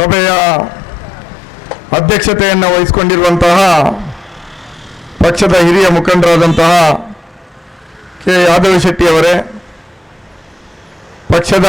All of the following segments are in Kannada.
ಸಭೆಯ ಅಧ್ಯಕ್ಷತೆಯನ್ನು ವಹಿಸಿಕೊಂಡಿರುವಂತಹ ಪಕ್ಷದ ಹಿರಿಯ ಮುಖಂಡರಾದಂತಹ ಕೆ. ಯಾದವ್ ಶೆಟ್ಟಿಯವರೇ ಪಕ್ಷದ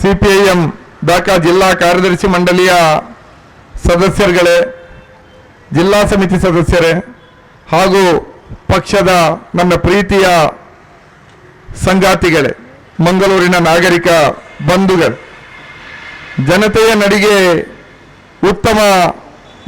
ಸಿ ಪಿ ಎಂ ಢಾಕಾ ಜಿಲ್ಲಾ ಕಾರ್ಯದರ್ಶಿ ಮಂಡಳಿಯ ಸದಸ್ಯರುಗಳೇ, ಜಿಲ್ಲಾ ಸಮಿತಿ ಸದಸ್ಯರೇ ಹಾಗೂ ಪಕ್ಷದ ನನ್ನ ಪ್ರೀತಿಯ ಸಂಗಾತಿಗಳೇ, ಮಂಗಳೂರಿನ ನಾಗರಿಕ ಬಂಧುಗಳು. ಜನತೆಯ ನಡಿಗೆ ಉತ್ತಮ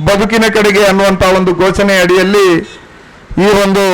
ಬದುಕಿನ ಕಡೆಗೆ ಅನ್ನುವಂಥ ಒಂದು ಘೋಷಣೆ ಅಡಿಯಲ್ಲಿ ಈ ಒಂದು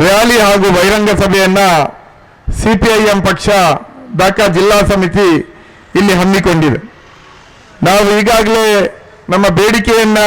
ರ್ಯಾಲಿ ಹಾಗೂ ಬಹಿರಂಗ ಸಭೆಯನ್ನ ಎಂ ಪಕ್ಷ ಢಾಕಾ ಜಿಲ್ಲಾ ಸಮಿತಿ ಇಲ್ಲಿ ಹಮ್ಮಿಕೊಂಡಿದೆ. ನಾವು ಈಗಾಗಲೇ ನಮ್ಮ ಬೇಡಿಕೆಯನ್ನ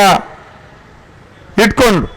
ಇಟ್ಕೊಂಡು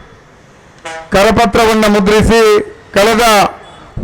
ಕರಪತ್ರವನ್ನು ಮುದ್ರಿಸಿ ಕಳೆದ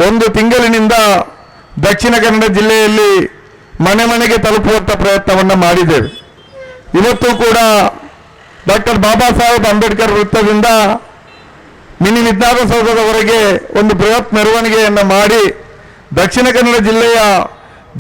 ಒಂದು ತಿಂಗಳಿನಿಂದ ದಕ್ಷಿಣ ಕನ್ನಡ ಜಿಲ್ಲೆಯಲ್ಲಿ ಮನೆ ಮನೆಗೆ ತಲುಪುವಂಥ ಪ್ರಯತ್ನವನ್ನು ಮಾಡಿದ್ದೇವೆ. ಇವತ್ತು ಕೂಡ ಡಾಕ್ಟರ್ ಬಾಬಾ ಸಾಹೇಬ್ ಅಂಬೇಡ್ಕರ್ ವೃತ್ತದಿಂದ ಮಿನಿ ವಿಜ್ಞಾನಸೌಧದವರೆಗೆ ಒಂದು ಬೃಹತ್ ಮೆರವಣಿಗೆಯನ್ನು ಮಾಡಿ ದಕ್ಷಿಣ ಕನ್ನಡ ಜಿಲ್ಲೆಯ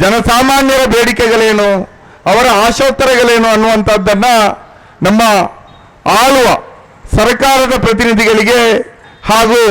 ಜನಸಾಮಾನ್ಯರ ಬೇಡಿಕೆಗಳೇನು, ಅವರ ಆಶೋತ್ತರಗಳೇನು ಅನ್ನುವಂಥದ್ದನ್ನ ನಮ್ಮ ಆಳುವ ಸರ್ಕಾರದ ಪ್ರತಿನಿಧಿಗಳಿಗೆ ಹಾಗೂ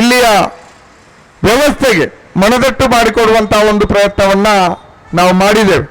ಇಲ್ಲಿಯ ವ್ಯವಸ್ಥೆಗೆ ಮನದಟ್ಟು ಮಾಡಿಕೊಡುವಂತಹ ಒಂದು ಪ್ರಯತ್ನವನ್ನ ನಾವು ಮಾಡಿದೆವು.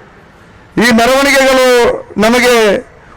ಈ ಮೆರವಣಿಗೆಗಳು ನಮಗೆ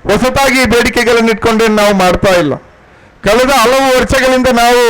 ಹೊಸತಾಗಿ ಬೇಡಿಕೆಗಳನ್ನು ಇಟ್ಕೊಂಡೇ ನಾವು ಮಾಡ್ತಾ ಇಲ್ಲ. ಕಳೆದ ಹಲವು ವರ್ಷಗಳಿಂದ ನಾವು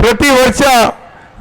ಪ್ರತಿ ವರ್ಷ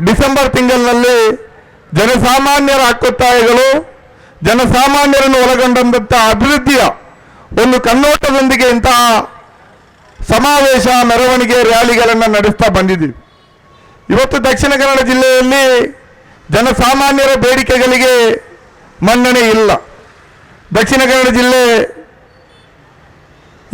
ಡಿಸೆಂಬರ್ ತಿಂಗಳಿನಲ್ಲಿ ಜನಸಾಮಾನ್ಯರ ಹಕ್ಕೊತ್ತಾಯಗಳು ಜನಸಾಮಾನ್ಯರನ್ನು ಒಳಗೊಂಡಂತಹ ಅಭಿವೃದ್ಧಿಯ ಒಂದು ಕಣ್ಣೋಟದೊಂದಿಗೆ ಇಂತಹ ಸಮಾವೇಶ, ಮೆರವಣಿಗೆ, ರ್ಯಾಲಿಗಳನ್ನು ನಡೆಸ್ತಾ ಬಂದಿದ್ದೀವಿ. ಇವತ್ತು ದಕ್ಷಿಣ ಕನ್ನಡ ಜಿಲ್ಲೆಯಲ್ಲಿ ಜನಸಾಮಾನ್ಯರ ಬೇಡಿಕೆಗಳಿಗೆ ಮನ್ನಣೆ ಇಲ್ಲ. ದಕ್ಷಿಣ ಕನ್ನಡ ಜಿಲ್ಲೆ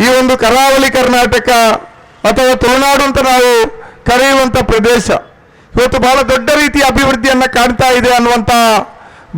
ಈ ಒಂದು ಕರಾವಳಿ ಕರ್ನಾಟಕ ಅಥವಾ ತುಳುನಾಡು ಅಂತ ನಾವು ಕರೆಯುವಂಥ ಪ್ರದೇಶ. ಇವತ್ತು ಬಹಳ ದೊಡ್ಡ ರೀತಿಯ ಅಭಿವೃದ್ಧಿಯನ್ನು ಕಾಣ್ತಾ ಇದೆ ಅನ್ನುವಂಥ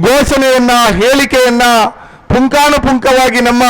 ಘೋಷಣೆಯನ್ನ, ಹೇಳಿಕೆಯನ್ನ ಪುಂಕಾನುಪುಂಕವಾಗಿ ನಮ್ಮ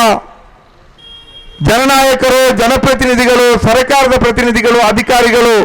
ಜನನಾಯಕರು, ಜನಪ್ರತಿನಿಧಿಗಳು, ಸರ್ಕಾರದ ಪ್ರತಿನಿಧಿಗಳು, ಅಧಿಕಾರಿಗಳು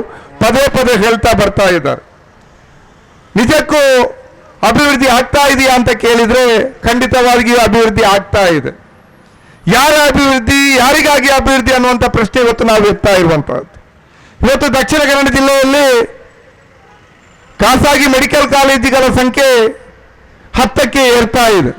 ಪದೇ ಪದೇ ಹೇಳ್ತಾ ಬರ್ತಾ ಇದ್ದಾರೆ. ನಿಜಕ್ಕೂ ಅಭಿವೃದ್ಧಿ ಆಗ್ತಾ ಇದೆಯಾ ಅಂತ ಕೇಳಿದ್ರೆ ಖಂಡಿತವಾಗಿಯೂ ಅಭಿವೃದ್ಧಿ ಆಗ್ತಾ ಇದೆ. ಯಾರ ಅಭಿವೃದ್ಧಿ, ಯಾರಿಗಾಗಿ ಅಭಿವೃದ್ಧಿ ಅನ್ನುವಂಥ ಪ್ರಶ್ನೆ ಇವತ್ತು ನಾವು ಎತ್ತಾ ಇರುವಂತಹದ್ದು ಇವತ್ತು ದಕ್ಷಿಣ ಕನ್ನಡ ಜಿಲ್ಲೆಯಲ್ಲಿ ಖಾಸಗಿ ಮೆಡಿಕಲ್ ಕಾಲೇಜುಗಳ ಸಂಖ್ಯೆ ಹತ್ತಕ್ಕೆ ಏರ್ತಾ ಇದೆ.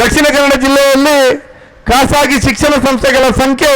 ದಕ್ಷಿಣ ಕನ್ನಡ ಜಿಲ್ಲೆಯಲ್ಲಿ ಖಾಸಗಿ ಶಿಕ್ಷಣ ಸಂಸ್ಥೆಗಳ ಸಂಖ್ಯೆ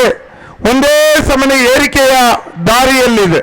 ಒಂದೇ ಸಮನೆ ಏರಿಕೆಯ ದಾರಿಯಲ್ಲಿದೆ.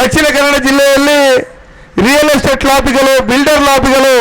ದಕ್ಷಿಣ ಕನ್ನಡ ಜಿಲ್ಲೆಯಲ್ಲಿ ರಿಯಲ್ ಎಸ್ಟೇಟ್ ಲಾಬಿಗಳು ಬಿಲ್ಡರ್ ಲಾಬಿಗಳು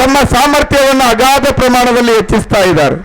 ತಮ್ಮ ಸಾಮರ್ಥ್ಯವನ್ನು ಅಗಾಧ ಪ್ರಮಾಣದಲ್ಲಿ ಹೆಚ್ಚಿಸ್ತಾ ಇದ್ದಾರೆ.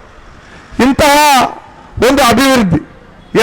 ಇಂತಹ ಒಂದು ಅಭಿವೃದ್ಧಿ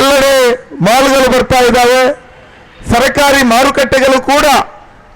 ಎಲ್ಲೆಡೆ ಮಾಲ್ಗಳು ಬರ್ತಾ ಇದ್ದಾವೆ. ಸರಕಾರಿ ಮಾರುಕಟ್ಟೆಗಳು ಕೂಡ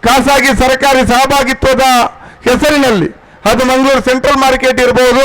ಖಾಸಗಿ ಸರಕಾರಿ ಸಹಭಾಗಿತ್ವದ ಹೆಸರಿನಲ್ಲಿ, ಅದು ಮಂಗಳೂರು ಸೆಂಟ್ರಲ್ ಮಾರ್ಕೆಟ್ ಇರಬಹುದು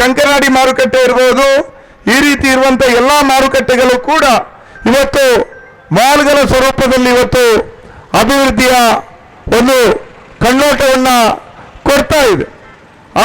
ಕಂಕನಾಡಿ ಮಾರುಕಟ್ಟೆ ಇರಬಹುದು ಈ ರೀತಿ ಇರುವಂಥ ಎಲ್ಲ ಮಾರುಕಟ್ಟೆಗಳು ಕೂಡ ಇವತ್ತು ಮಾಲ್ಗಳ ಸ್ವರೂಪದಲ್ಲಿ ಇವತ್ತು ಅಭಿವೃದ್ಧಿಯ ಒಂದು ಕಣ್ಣೋಟವನ್ನು ಕೊಡ್ತಾ ಇದೆ.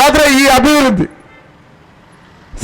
ಆದರೆ ಈ ಅಭಿವೃದ್ಧಿ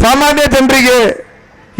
ಸಾಮಾನ್ಯ ಜನರಿಗೆ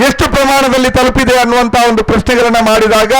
ಎಷ್ಟು ಪ್ರಮಾಣದಲ್ಲಿ ತಲುಪಿದೆ ಅನ್ನುವಂಥ ಒಂದು ಪ್ರಶ್ನೆಗಳನ್ನು ಮಾಡಿದಾಗ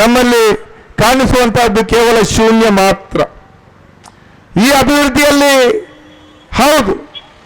ನಮ್ಮಲ್ಲಿ ಕಾಣಿಸುವಂತಹದ್ದು ಕೇವಲ ಶೂನ್ಯ ಮಾತ್ರ. ಈ ಅಭಿವೃದ್ಧಿಯಲ್ಲಿ ಹೌದು,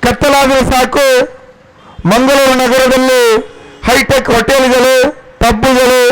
ಕತ್ತಲಾದರೆ ಸಾಕು. ಮಂಗಳೂರು ನಗರದಲ್ಲಿ ಹೈಟೆಕ್ ಹೋಟೆಲ್ಗಳು ಪಬ್ಬುಗಳು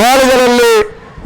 ಮಾಲ್ಗಳಲ್ಲಿ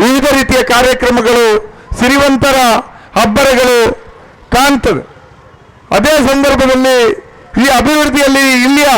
ವಿವಿಧ ರೀತಿಯ ಕಾರ್ಯಕ್ರಮಗಳು ಸಿರಿವಂತರ ಅಬ್ಬರಗಳು ಕಾಣ್ತದೆ ಅದೇ ಸಂದರ್ಭದಲ್ಲಿ ಈ ಅಭಿವೃದ್ಧಿಯಲ್ಲಿ ಇಲ್ಲಿಯ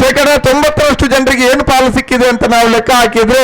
ಶೇಕಡ ತೊಂಬತ್ತರಷ್ಟು ಜನರಿಗೆ ಏನು ಪಾಲು ಸಿಕ್ಕಿದೆ ಅಂತ ನಾವು ಲೆಕ್ಕ ಹಾಕಿದ್ರೆ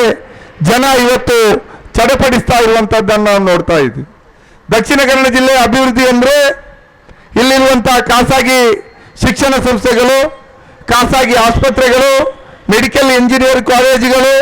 ಜನ ಇವತ್ತು ಚಡಪಡಿಸ್ತಾ ಇರುವಂತದ್ದನ್ನು ನಾವು ನೋಡ್ತಾ ಇದ್ದೀವಿ. ದಕ್ಷಿಣ ಕನ್ನಡ ಜಿಲ್ಲೆ ಅಭಿವೃದ್ಧಿ ಅಂದ್ರೆ ಇಲ್ಲಿರುವಂತಹ ಖಾಸಗಿ ಶಿಕ್ಷಣ ಸಂಸ್ಥೆಗಳು, ಖಾಸಗಿ ಆಸ್ಪತ್ರೆಗಳು, ಮೆಡಿಕಲ್ ಇಂಜಿನಿಯರ್ ಕಾಲೇಜುಗಳು,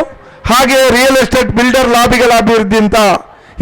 ಹಾಗೆ ರಿಯಲ್ ಎಸ್ಟೇಟ್ ಬಿಲ್ಡರ್ ಲಾಬಿಗಳ ಅಭಿವೃದ್ಧಿ ಅಂತ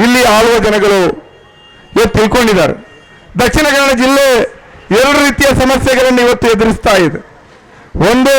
ಇಲ್ಲಿ ಆಳುವ ಜನಗಳು ಇವತ್ತು ತಿಳ್ಕೊಂಡಿದ್ದಾರೆ. ದಕ್ಷಿಣ ಕನ್ನಡ ಜಿಲ್ಲೆ ಎರಡು ರೀತಿಯ ಸಮಸ್ಯೆಗಳನ್ನು ಇವತ್ತು ಎದುರಿಸ್ತಾ ಇದೆ. ಒಂದು,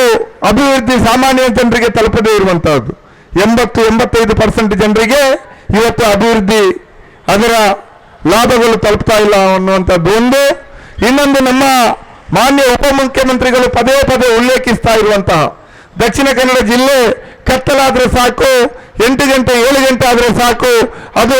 ಅಭಿವೃದ್ಧಿ ಸಾಮಾನ್ಯ ಜನರಿಗೆ ತಲುಪದೇ ಇರುವಂತಹದ್ದು. ಎಂಬತ್ತು, ಎಂಬತ್ತೈದು ಪರ್ಸೆಂಟ್ ಜನರಿಗೆ ಇವತ್ತು ಅಭಿವೃದ್ಧಿ ಅದರ ಲಾಭಗಳು ತಲುಪ್ತಾ ಇಲ್ಲ ಅನ್ನುವಂಥದ್ದು ಒಂದು. ಇನ್ನೊಂದು, ನಮ್ಮ ಮಾನ್ಯ ಉಪಮುಖ್ಯಮಂತ್ರಿಗಳು ಪದೇ ಪದೇ ಉಲ್ಲೇಖಿಸ್ತಾ ಇರುವಂತಹ ದಕ್ಷಿಣ ಕನ್ನಡ ಜಿಲ್ಲೆ ಕತ್ತಲಾದ್ರೆ ಸಾಕು, ಎಂಟು ಗಂಟೆ, ಏಳು ಗಂಟೆ ಆದ್ರೆ ಸಾಕು, ಅದು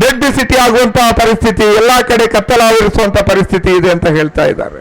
ಡೆಡ್ ಸಿಟಿ ಆಗುವಂತಹ ಪರಿಸ್ಥಿತಿ, ಎಲ್ಲ ಕಡೆ ಕತ್ತಲಾವರಿಸುವಂತಹ ಪರಿಸ್ಥಿತಿ ಇದೆ ಅಂತ ಹೇಳ್ತಾ ಇದ್ದಾರೆ.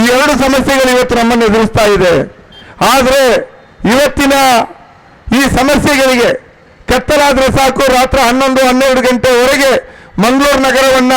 ಈ ಎರಡು ಸಮಸ್ಯೆಗಳು ಇವತ್ತು ನಮ್ಮನ್ನು ಎದುರಿಸ್ತಾ ಇದೆ. ಆದರೆ ಇವತ್ತಿನ ಈ ಸಮಸ್ಯೆಗಳಿಗೆ ಕತ್ತಲಾದ್ರೆ ಸಾಕು, ರಾತ್ರಿ ಹನ್ನೊಂದು, ಹನ್ನೆರಡು ಗಂಟೆವರೆಗೆ ಮಂಗಳೂರು ನಗರವನ್ನ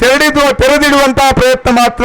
ತೆರೆದಿದ್ದು ತೆರೆದಿಡುವಂತಹ ಪ್ರಯತ್ನ ಮಾತ್ರ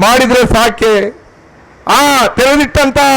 ಮಾಡಿದ್ರೆ ಸಾಕೆ. ಆ ತೆರೆದಿಟ್ಟಂತಹ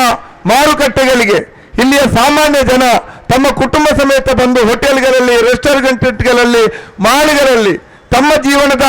ಮಾರುಕಟ್ಟೆಗಳಿಗೆ ಇಲ್ಲಿಯ ಸಾಮಾನ್ಯ ಜನ ತಮ್ಮ ಕುಟುಂಬ ಸಮೇತ ಬಂದು ಹೋಟೆಲ್ಗಳಲ್ಲಿ, ರೆಸ್ಟೋರೆಂಟ್ಗಳಲ್ಲಿ ಮಾಳಿಗಳಲ್ಲಿ ತಮ್ಮ ಜೀವನದ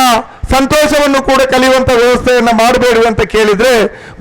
ಸಂತೋಷವನ್ನು ಕೂಡ ಕಲಿಯುವಂತ ವ್ಯವಸ್ಥೆಯನ್ನು ಮಾಡಬೇಡಿ ಅಂತ ಕೇಳಿದ್ರೆ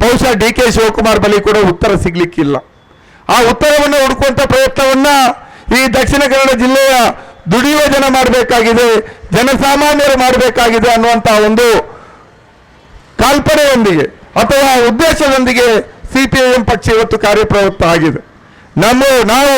ಬಹುಶಃ ಡಿ ಕೆ ಶಿವಕುಮಾರ್ ಬಳಿ ಕೂಡ ಉತ್ತರ ಸಿಗ್ಲಿಕ್ಕಿಲ್ಲ. ಆ ಉತ್ತರವನ್ನು ಹುಡುಕುವಂತ ಪ್ರಯತ್ನವನ್ನ ಈ ದಕ್ಷಿಣ ಕನ್ನಡ ಜಿಲ್ಲೆಯ ದುಡಿಯುವ ಜನ ಮಾಡಬೇಕಾಗಿದೆ, ಜನಸಾಮಾನ್ಯರು ಮಾಡಬೇಕಾಗಿದೆ ಅನ್ನುವಂತಹ ಒಂದು ಕಲ್ಪನೆಯೊಂದಿಗೆ ಅಥವಾ ಉದ್ದೇಶದೊಂದಿಗೆ ಸಿಪಿಐಎಂ ಪಕ್ಷ ಇವತ್ತು ಕಾರ್ಯಪ್ರವೃತ್ತ ಆಗಿದೆ. ನಮ್ಮ, ನಾವು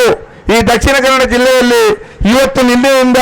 ಈ ದಕ್ಷಿಣ ಕನ್ನಡ ಜಿಲ್ಲೆಯಲ್ಲಿ ಇವತ್ತು ನಿನ್ನೆಯಿಂದ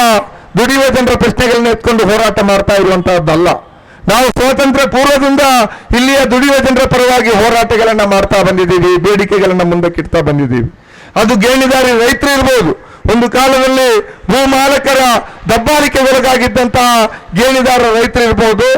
ದುಡಿಯುವ ಜನರ ಪ್ರಶ್ನೆಗಳನ್ನ ಎತ್ಕೊಂಡು ಹೋರಾಟ ಮಾಡ್ತಾ ಇರುವಂತಹದ್ದಲ್ಲ. ನಾವು ಸ್ವಾತಂತ್ರ್ಯ ಪೂರ್ವದಿಂದ ಇಲ್ಲಿಯ ದುಡಿಯುವ ಜನರ ಪರವಾಗಿ ಹೋರಾಟಗಳನ್ನ ಮಾಡ್ತಾ ಬಂದಿದ್ದೀವಿ, ಬೇಡಿಕೆಗಳನ್ನ ಮುಂದಕ್ಕಿಡ್ತಾ ಬಂದಿದ್ದೀವಿ. ಅದು ಗೇಣಿದಾರಿ ರೈತರು ಇರ್ಬೋದು. ಒಂದು ಕಾಲದಲ್ಲಿ ಭೂಮಾಲಕರ ದಬ್ಬಾಳಿಕೆಗೊಳಗಾಗಿದ್ದಂತಹ ಗೇಣಿದಾರ ರೈತರು ಇರ್ಬೋದು.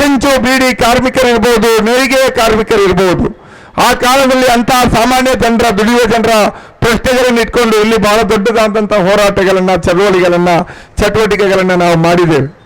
ಹೆಂಚು, ಬೀಡಿ ಕಾರ್ಮಿಕರಿರ್ಬೋದು ಕಾರ್ಮಿಕರು ಕಾರ್ಮಿಕರಿರ್ಬೋದು. ಆ ಕಾಲದಲ್ಲಿ ಅಂತಹ ಸಾಮಾನ್ಯ ಜನರ, ದುಡಿಯುವ ಜನರ ಪ್ರಶ್ನೆಗಳನ್ನು ಇಟ್ಕೊಂಡು ಇಲ್ಲಿ ಬಹಳ ದೊಡ್ಡದಾದಂತಹ ಹೋರಾಟಗಳನ್ನ, ಚಳವಳಿಗಳನ್ನ, ಚಟುವಟಿಕೆಗಳನ್ನ ನಾವು ಮಾಡಿದ್ದೇವೆ.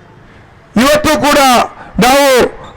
ಇವತ್ತು ಕೂಡ ನಾವು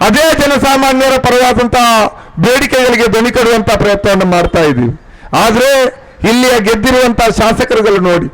ಅದೇ ಜನಸಾಮಾನ್ಯರ ಪರವಾದಂತಹ ಬೇಡಿಕೆಗಳಿಗೆ ಧ್ವನಿ ಕೊಡುವಂತಹ ಪ್ರಯತ್ನವನ್ನು ಮಾಡ್ತಾ ಇದ್ದೀವಿ. ಆದ್ರೆ ಇಲ್ಲಿಯ ಗೆದ್ದಿರುವಂತಹ ಶಾಸಕರುಗಳು ನೋಡಿ,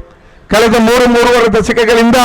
ಕಳೆದ ಮೂರು, ಮೂರುವರೆ ದಶಕಗಳಿಂದ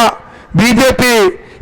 ಬಿಜೆಪಿ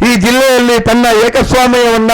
ಈ ಜಿಲ್ಲೆಯಲ್ಲಿ ತನ್ನ ಏಕಸ್ವಾಮ್ಯವನ್ನ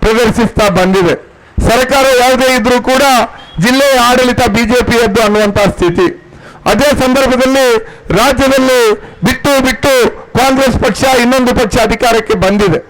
ಪ್ರದರ್ಶಿಸ್ತಾ ಬಂದಿದೆ. ಸರ್ಕಾರ ಯಾವುದೇ ಇದ್ರೂ ಕೂಡ ಜಿಲ್ಲೆಯ ಆಡಳಿತ ಬಿಜೆಪಿಯದ್ದು ಅನ್ನುವಂತಹ ಸ್ಥಿತಿ. ಅದೇ ಸಂದರ್ಭದಲ್ಲಿ ರಾಜ್ಯದಲ್ಲಿ ಬಿಟ್ಟು ಬಿಟ್ಟು ಕಾಂಗ್ರೆಸ್ ಪಕ್ಷ ಇನ್ನೊಂದು ಪಕ್ಷ ಅಧಿಕಾರಕ್ಕೆ ಬಂದಿದೆ.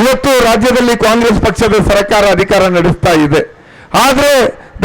ಇವತ್ತು ರಾಜ್ಯದಲ್ಲಿ ಕಾಂಗ್ರೆಸ್ ಪಕ್ಷದ ಸರ್ಕಾರ ಅಧಿಕಾರ ನಡೆಸ್ತಾ ಇದೆ. ಆದರೆ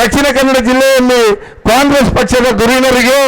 ದಕ್ಷಿಣ ಕನ್ನಡ ಜಿಲ್ಲೆಯಲ್ಲಿ ಕಾಂಗ್ರೆಸ್ ಪಕ್ಷದ ಧುರೀಣರಿಗೆ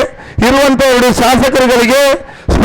ಇರುವಂತಹ ಎರಡು ಶಾಸಕರುಗಳಿಗೆ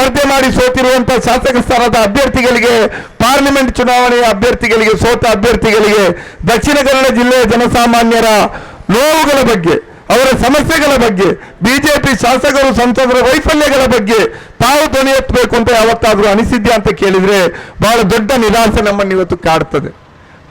ಸ್ಪರ್ಧೆ ಮಾಡಿ ಸೋತಿರುವಂತಹ ಶಾಸಕ ಸ್ಥಾನದ ಅಭ್ಯರ್ಥಿಗಳಿಗೆ, ಪಾರ್ಲಿಮೆಂಟ್ ಚುನಾವಣೆಯ ಅಭ್ಯರ್ಥಿಗಳಿಗೆ, ಸೋತ ಅಭ್ಯರ್ಥಿಗಳಿಗೆ, ದಕ್ಷಿಣ ಕನ್ನಡ ಜಿಲ್ಲೆಯ ಜನಸಾಮಾನ್ಯರ ನೋವುಗಳ ಬಗ್ಗೆ, ಅವರ ಸಮಸ್ಯೆಗಳ ಬಗ್ಗೆ, ಬಿಜೆಪಿ ಶಾಸಕರು ಸಂಸದರ ವೈಫಲ್ಯಗಳ ಬಗ್ಗೆ ತಾವು ಧ್ವನಿ ಎತ್ತಬೇಕು ಅಂತ ಯಾವತ್ತಾದರೂ ಅನಿಸಿದ್ಯಾ ಅಂತ ಕೇಳಿದ್ರೆ ಬಹಳ ದೊಡ್ಡ ನಿರಾಸೆ ನಮ್ಮನ್ನು ಇವತ್ತು ಕಾಡ್ತದೆ.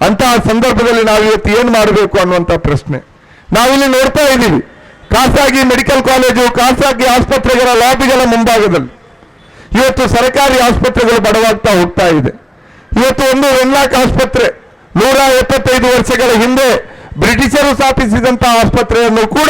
ಅಂತಹ ಸಂದರ್ಭದಲ್ಲಿ ನಾವು ಇವತ್ತು ಏನು ಮಾಡಬೇಕು ಅನ್ನುವಂಥ ಪ್ರಶ್ನೆ. ನಾವಿಲ್ಲಿ ನೋಡ್ತಾ ಇದ್ದೀವಿ. ಖಾಸಗಿ ಮೆಡಿಕಲ್ ಕಾಲೇಜು, ಖಾಸಗಿ ಆಸ್ಪತ್ರೆಗಳ ಲಾಬಿಗಳ ಮುಂಭಾಗದಲ್ಲಿ. ಇವತ್ತು ಸರ್ಕಾರಿ ಆಸ್ಪತ್ರೆಗಳು ಬಡವಾಗ್ತಾ ಹೋಗ್ತಾ ಇದೆ. ಇವತ್ತು ಒಂದು ವೆನ್ಲಾಕ್ ಆಸ್ಪತ್ರೆ, ನೂರ ಎಪ್ಪತ್ತೈದು ವರ್ಷಗಳ ಹಿಂದೆ ಬ್ರಿಟಿಷರು ಸ್ಥಾಪಿಸಿದಂತಹ ಆಸ್ಪತ್ರೆಯನ್ನು ಕೂಡ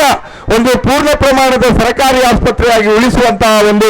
ಒಂದು ಪೂರ್ಣ ಪ್ರಮಾಣದ ಸರ್ಕಾರಿ ಆಸ್ಪತ್ರೆಯಾಗಿ ಉಳಿಸುವಂತಹ ಒಂದು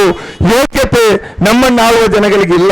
ಯೋಗ್ಯತೆ ನಮ್ಮನ್ನಾಳುವ ಜನಗಳಿಗೆ ಇಲ್ಲ.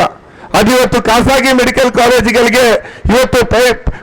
ಅದು ಇವತ್ತು ಖಾಸಗಿ ಮೆಡಿಕಲ್ ಕಾಲೇಜುಗಳಿಗೆ ಇವತ್ತು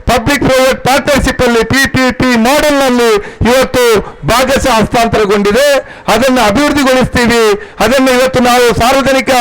ಪಬ್ಲಿಕ್ ಪ್ರೈವೇಟ್ ಪಾರ್ಟ್ನರ್ಶಿಪ್ ಅಲ್ಲಿ ಪಿ ಪಿ ಪಿ ಮಾಡೆಲ್ನಲ್ಲಿ ಇವತ್ತು ಭಾಗಶಃ ಹಸ್ತಾಂತರಗೊಂಡಿದೆ. ಅದನ್ನು ಅಭಿವೃದ್ಧಿಗೊಳಿಸ್ತೀವಿ. ಅದನ್ನು ಇವತ್ತು ನಾವು ಸಾರ್ವಜನಿಕ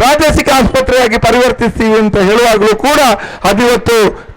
ಪ್ರಾದೇಶಿಕ ಆಸ್ಪತ್ರೆಯಾಗಿ ಪರಿವರ್ತಿಸ್ತೀವಿ ಅಂತ ಹೇಳುವಾಗಲೂ ಕೂಡ ಅದು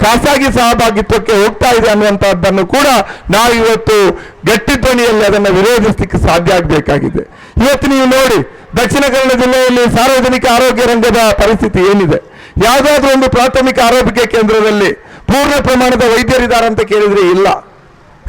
ಖಾಸಗಿ ಸಹಭಾಗಿತ್ವಕ್ಕೆ ಹೋಗ್ತಾ ಇದೆ ಅನ್ನುವಂತಹದ್ದನ್ನು ಕೂಡ ನಾವು ಇವತ್ತು ಗಟ್ಟಿ ಧ್ವನಿಯಲ್ಲಿ ಅದನ್ನು ವಿರೋಧಿಸಲಿಕ್ಕೆ ಸಾಧ್ಯ ಆಗಬೇಕಾಗಿದೆ. ಇವತ್ತು ನೀವು ನೋಡಿ ದಕ್ಷಿಣ ಕನ್ನಡ ಜಿಲ್ಲೆಯಲ್ಲಿ ಸಾರ್ವಜನಿಕ ಆರೋಗ್ಯ ರಂಗದ ಪರಿಸ್ಥಿತಿ ಏನಿದೆ? ಯಾವುದಾದ್ರೂ ಒಂದು ಪ್ರಾಥಮಿಕ ಆರೋಗ್ಯ ಕೇಂದ್ರದಲ್ಲಿ ಪೂರ್ಣ ಪ್ರಮಾಣದ ವೈದ್ಯರಿದ್ದಾರೆ ಅಂತ ಕೇಳಿದ್ರೆ ಇಲ್ಲ.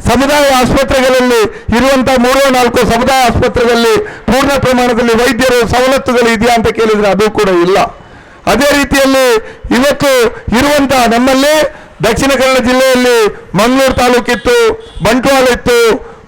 ಸಮುದಾಯ ಆಸ್ಪತ್ರೆಗಳಲ್ಲಿ ಇರುವಂತಹ ಮೂರೋ ನಾಲ್ಕು ಸಮುದಾಯ ಆಸ್ಪತ್ರೆಗಳಲ್ಲಿ ಪೂರ್ಣ ಪ್ರಮಾಣದಲ್ಲಿ ವೈದ್ಯರು ಸವಲತ್ತುಗಳು ಇದೆಯಾ ಅಂತ ಕೇಳಿದ್ರೆ ಅದು ಕೂಡ ಇಲ್ಲ. ಅದೇ ರೀತಿಯಲ್ಲಿ ಇವತ್ತು ಇರುವಂತ ನಮ್ಮಲ್ಲಿ ದಕ್ಷಿಣ ಕನ್ನಡ ಜಿಲ್ಲೆಯಲ್ಲಿ ಮಂಗಳೂರು ತಾಲೂಕಿತ್ತು, ಬಂಟ್ವಾಳ ಇತ್ತು,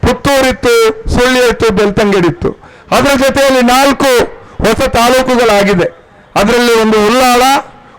ಪುತ್ತೂರಿತ್ತು ಸುಳ್ಳಿ ಇತ್ತು, ಬೆಳ್ತಂಗಡಿ ಇತ್ತು. ಅದರ ಜೊತೆಯಲ್ಲಿ ನಾಲ್ಕು ಹೊಸ ತಾಲೂಕುಗಳಾಗಿದೆ. ಅದರಲ್ಲಿ ಒಂದು ಉಲ್ಲಾಳ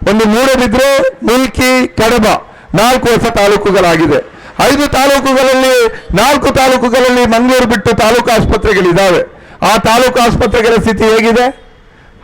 ಒಂದು ಮೂಡಬಿದ್ರೆ, ಮುಲ್ಕಿ, ಕಡಬ ನಾಲ್ಕು ಹೊಸ ತಾಲೂಕುಗಳಾಗಿದೆ. ಐದು ತಾಲೂಕುಗಳಲ್ಲಿ, ನಾಲ್ಕು ತಾಲೂಕುಗಳಲ್ಲಿ ಮಂಗಳೂರು ಬಿಟ್ಟು ತಾಲೂಕು ಆಸ್ಪತ್ರೆಗಳಿದ್ದಾವೆ. ಆ ತಾಲೂಕು ಆಸ್ಪತ್ರೆಗಳ ಸ್ಥಿತಿ ಹೇಗಿದೆ?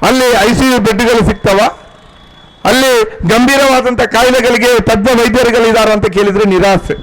ಅಲ್ಲಿ ಐಸಿಯು ಬೆಡ್ಗಳು ಸಿಗ್ತವ? ಅಲ್ಲಿ ಗಂಭೀರವಾದಂಥ ಕಾಯಿಲೆಗಳಿಗೆ ತಜ್ಞ ವೈದ್ಯರುಗಳಿದ್ದಾರೆ ಅಂತ ಕೇಳಿದ್ರೆ ನಿರಾಸೆ.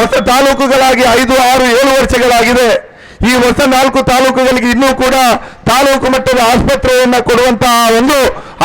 ಹೊಸ ತಾಲೂಕುಗಳಾಗಿ ಐದು, ಆರು, ಏಳು ವರ್ಷಗಳಾಗಿದೆ. ಈ ಹೊಸ ನಾಲ್ಕು ತಾಲೂಕುಗಳಿಗೆ ಇನ್ನೂ ಕೂಡ ತಾಲೂಕು ಮಟ್ಟದ ಆಸ್ಪತ್ರೆಯನ್ನ ಕೊಡುವಂತಹ ಒಂದು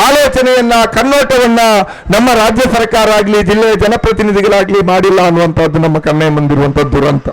ಆಲೋಚನೆಯನ್ನ, ಕಣ್ಣೋಟವನ್ನ ನಮ್ಮ ರಾಜ್ಯ ಸರ್ಕಾರ ಆಗಲಿ, ಜಿಲ್ಲೆಯ ಜನಪ್ರತಿನಿಧಿಗಳಾಗ್ಲಿ ಮಾಡಿಲ್ಲ ಅನ್ನುವಂಥದ್ದು ನಮ್ಮ ಕಣ್ಣೆ ಮುಂದಿರುವಂತಹ ದುರಂತ.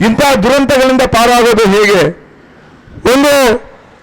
ಇಂತಹ ದುರಂತಗಳಿಂದ ಪಾರಾಗೋದು ಹೇಗೆ? ಒಂದು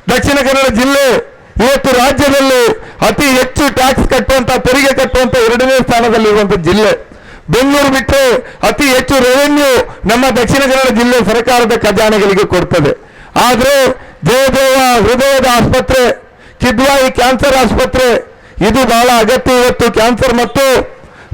ದಕ್ಷಿಣ ಕನ್ನಡ ಜಿಲ್ಲೆ ಇವತ್ತು ರಾಜ್ಯದಲ್ಲಿ ಅತಿ ಹೆಚ್ಚು ಟ್ಯಾಕ್ಸ್ ಕಟ್ಟುವಂತ, ತೆರಿಗೆ ಕಟ್ಟುವಂತ ಎರಡನೇ ಸ್ಥಾನದಲ್ಲಿರುವಂತಹ ಜಿಲ್ಲೆ. ಬೆಂಗಳೂರು ಬಿಟ್ಟರೆ ಅತಿ ಹೆಚ್ಚು ರೆವೆನ್ಯೂ ನಮ್ಮ ದಕ್ಷಿಣ ಕನ್ನಡ ಜಿಲ್ಲೆ ಸರ್ಕಾರದ ಖಜಾನೆಗಳಿಗೆ ಕೊಡ್ತದೆ. ಆದರೆ ಜಯದೇವ ಹೃದಯದ ಆಸ್ಪತ್ರೆ, ಕಿದ್ವಾಯಿ ಕ್ಯಾನ್ಸರ್ ಆಸ್ಪತ್ರೆ, ಇದು ಬಹಳ ಅಗತ್ಯ ಇವತ್ತು ಕ್ಯಾನ್ಸರ್ ಮತ್ತು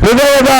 ಹೃದಯದ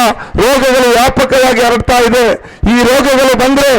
ರೋಗಗಳು ವ್ಯಾಪಕವಾಗಿ ಹರಡ್ತಾ ಇದೆ. ಈ ರೋಗಗಳು ಬಂದ್ರೆ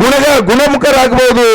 ಗುಣ ಗುಣಮುಖರಾಗಬಹುದು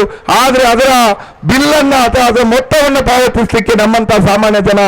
ಆದರೆ ಅದರ ಬಿಲ್ಲನ್ನು ಅಥವಾ ಅದರ ಮೊತ್ತವನ್ನು ಪಾವತಿಸಲಿಕ್ಕೆ ನಮ್ಮಂತ ಸಾಮಾನ್ಯ ಜನ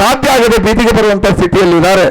ಸಾಧ್ಯ ಆಗದೆ ಬೀದಿಗೆ ಬರುವಂತ ಸ್ಥಿತಿಯಲ್ಲಿದ್ದಾರೆ.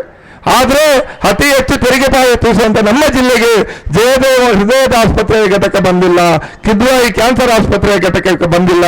ಆದ್ರೆ ಅತಿ ಹೆಚ್ಚು ತೆರಿಗೆ ಪಾವತಿಸುವಂತ ನಮ್ಮ ಜಿಲ್ಲೆಗೆ ಜಯದೇವ ಹೃದಯದ ಆಸ್ಪತ್ರೆಯ ಘಟಕ ಬಂದಿಲ್ಲ. ಕಿದ್ವಾಯಿ ಕ್ಯಾನ್ಸರ್ ಆಸ್ಪತ್ರೆಯ ಘಟಕಕ್ಕೆ ಬಂದಿಲ್ಲ.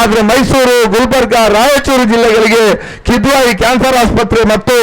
ಆದರೆ ಮೈಸೂರು, ಗುಲ್ಬರ್ಗ, ರಾಯಚೂರು ಜಿಲ್ಲೆಗಳಿಗೆ ಕಿದ್ವಾಯಿ ಕ್ಯಾನ್ಸರ್ ಆಸ್ಪತ್ರೆ ಮತ್ತು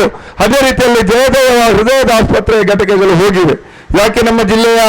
ಅದೇ ರೀತಿಯಲ್ಲಿ ಜಯದೇವ ಹೃದಯದ ಆಸ್ಪತ್ರೆಯ ಘಟಕಗಳು ಹೋಗಿವೆ. ಯಾಕೆ ನಮ್ಮ ಜಿಲ್ಲೆಯ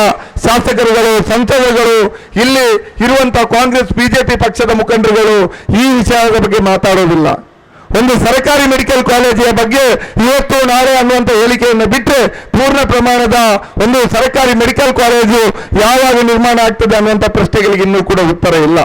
ಶಾಸಕರುಗಳು, ಸಂಸದರುಗಳು ಇಲ್ಲಿ ಇರುವಂತಹ ಕಾಂಗ್ರೆಸ್, ಬಿಜೆಪಿ ಪಕ್ಷದ ಮುಖಂಡರುಗಳು ಈ ವಿಷಯದ ಬಗ್ಗೆ ಮಾತಾಡೋದಿಲ್ಲ. ಒಂದು ಸರ್ಕಾರಿ ಮೆಡಿಕಲ್ ಕಾಲೇಜಿನ ಬಗ್ಗೆ ಇವತ್ತು, ನಾಳೆ ಅನ್ನುವಂಥ ಹೇಳಿಕೆಯನ್ನು ಬಿಟ್ಟರೆ ಪೂರ್ಣ ಪ್ರಮಾಣದ ಒಂದು ಸರ್ಕಾರಿ ಮೆಡಿಕಲ್ ಕಾಲೇಜು ಯಾವಾಗ ನಿರ್ಮಾಣ ಆಗ್ತದೆ ಅನ್ನುವಂಥ ಪ್ರಶ್ನೆಗಳಿಗೆ ಇನ್ನೂ ಕೂಡ ಉತ್ತರ ಇಲ್ಲ.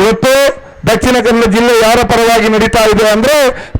ಇವತ್ತು ದಕ್ಷಿಣ ಕನ್ನಡ ಜಿಲ್ಲೆ ಯಾರ ಪರವಾಗಿ ನಡೀತಾ ಇದೆ ಅಂದ್ರೆ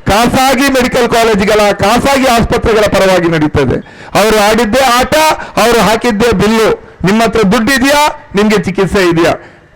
ಖಾಸಗಿ ಮೆಡಿಕಲ್ ಕಾಲೇಜುಗಳ, ಖಾಸಗಿ ಆಸ್ಪತ್ರೆಗಳ ಪರವಾಗಿ ನಡೀತದೆ. ಅವರು ಆಡಿದ್ದೇ ಆಟ, ಅವರು ಹಾಕಿದ್ದೇ ಬಿಲ್ಲು. ನಿಮ್ಮ ಹತ್ರ ದುಡ್ಡಿದೆಯಾ? ನಿಮಗೆ ಚಿಕಿತ್ಸೆ ಇದೆಯಾ?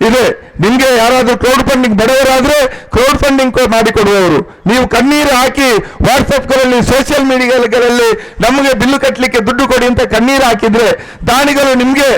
ಇದೆ. ನಿಮಗೆ ಯಾರಾದರೂ ಕ್ರೌಡ್ ಫಂಡಿಂಗ್ ಬಡವರಾದ್ರೆ ಕ್ರೌಡ್ ಫಂಡಿಂಗ್ ಮಾಡಿಕೊಡುವವರು. ನೀವು ಕಣ್ಣೀರು ಹಾಕಿ ವಾಟ್ಸಪ್ಗಳಲ್ಲಿ ಸೋಷಿಯಲ್ ಮೀಡಿಯಾಗಳಲ್ಲಿ ನಮಗೆ ಬಿಲ್ಲು ಕಟ್ಟಲಿಕ್ಕೆ ದುಡ್ಡು ಕೊಡಿ ಅಂತ ಕಣ್ಣೀರು ಹಾಕಿದ್ರೆ ದಾನಿಗಳು ನಿಮಗೆ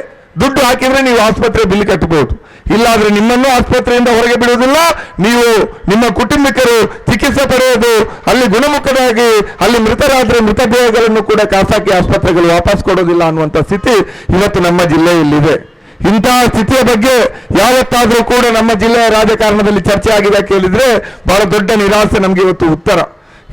ದುಡ್ಡು ಹಾಕಿದ್ರೆ ನೀವು ಆಸ್ಪತ್ರೆ ಬಿಲ್ ಕಟ್ಟಬಹುದು ಇಲ್ಲಾದ್ರೆ ನಿಮ್ಮನ್ನು ಆಸ್ಪತ್ರೆಯಿಂದ ಹೊರಗೆ ಬಿಡುವುದಿಲ್ಲ. ನೀವು ನಿಮ್ಮ ಕುಟುಂಬಿಕರು ಚಿಕಿತ್ಸೆ ಪಡೆಯೋದು ಅಲ್ಲಿ ಗುಣಮುಖರಾಗಿ, ಅಲ್ಲಿ ಮೃತರಾದ್ರೆ ಮೃತದೇಹಗಳನ್ನು ಕೂಡ ಖಾಸಗಿ ಆಸ್ಪತ್ರೆಗಳು ವಾಪಸ್ ಕೊಡೋದಿಲ್ಲ ಅನ್ನುವಂಥ ಸ್ಥಿತಿ ಇವತ್ತು ನಮ್ಮ ಜಿಲ್ಲೆಯಲ್ಲಿದೆ. ಇಂತಹ ಸ್ಥಿತಿಯ ಬಗ್ಗೆ ಯಾವತ್ತಾದರೂ ಕೂಡ ನಮ್ಮ ಜಿಲ್ಲೆಯ ರಾಜಕಾರಣದಲ್ಲಿ ಚರ್ಚೆ ಆಗಿದೆ ಕೇಳಿದ್ರೆ ಬಹಳ ದೊಡ್ಡ ನಿರಾಸೆ ನಮ್ಗೆ ಇವತ್ತು ಉತ್ತರ.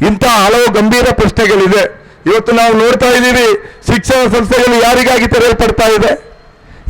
ಇಂತಹ ಹಲವು ಗಂಭೀರ ಪ್ರಶ್ನೆಗಳಿದೆ ಇವತ್ತು ನಾವು ನೋಡ್ತಾ ಇದ್ದೀವಿ, ಶಿಕ್ಷಣ ಸಂಸ್ಥೆಗಳು ಯಾರಿಗಾಗಿ ತೆರೆಯಲ್ಪಡ್ತಾ ಇದೆ?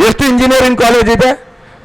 ಎಷ್ಟು ಇಂಜಿನಿಯರಿಂಗ್ ಕಾಲೇಜ್ ಇದೆ?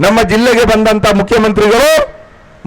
ನಮ್ಮ ಜಿಲ್ಲೆಗೆ ಬಂದಂತ ಮುಖ್ಯಮಂತ್ರಿಗಳು,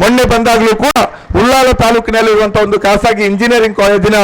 ಮೊನ್ನೆ ಬಂದಾಗಲೂ ಕೂಡ ಉಳ್ಳಾಲ ತಾಲೂಕಿನಲ್ಲಿರುವಂತಹ ಒಂದು ಖಾಸಗಿ ಇಂಜಿನಿಯರಿಂಗ್ ಕಾಲೇಜಿನ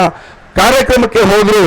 ಕಾರ್ಯಕ್ರಮಕ್ಕೆ ಹೋದ್ರು.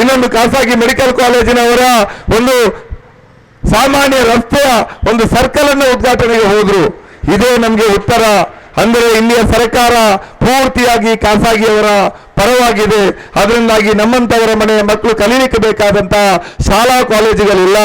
ಇನ್ನೊಂದು ಖಾಸಗಿ ಮೆಡಿಕಲ್ ಕಾಲೇಜಿನವರ ಒಂದು ಸಾಮಾನ್ಯ ರಸ್ತೆಯ ಒಂದು ಸರ್ಕಲ್ ಅನ್ನು ಉದ್ಘಾಟನೆಗೆ ಹೋದ್ರು. ಇದೇ ನಮಗೆ ಉತ್ತರ. ಅಂದರೆ ಇಲ್ಲಿಯ ಸರ್ಕಾರ ಪೂರ್ತಿಯಾಗಿ ಖಾಸಗಿಯವರ ಪರವಾಗಿದೆ. ಅದರಿಂದಾಗಿ ನಮ್ಮಂತವರ ಮನೆಯ ಮಕ್ಕಳು ಕಲೀಲಿಕ್ಕೆ ಬೇಕಾದಂತಹ ಶಾಲಾ ಕಾಲೇಜುಗಳಿಲ್ಲ.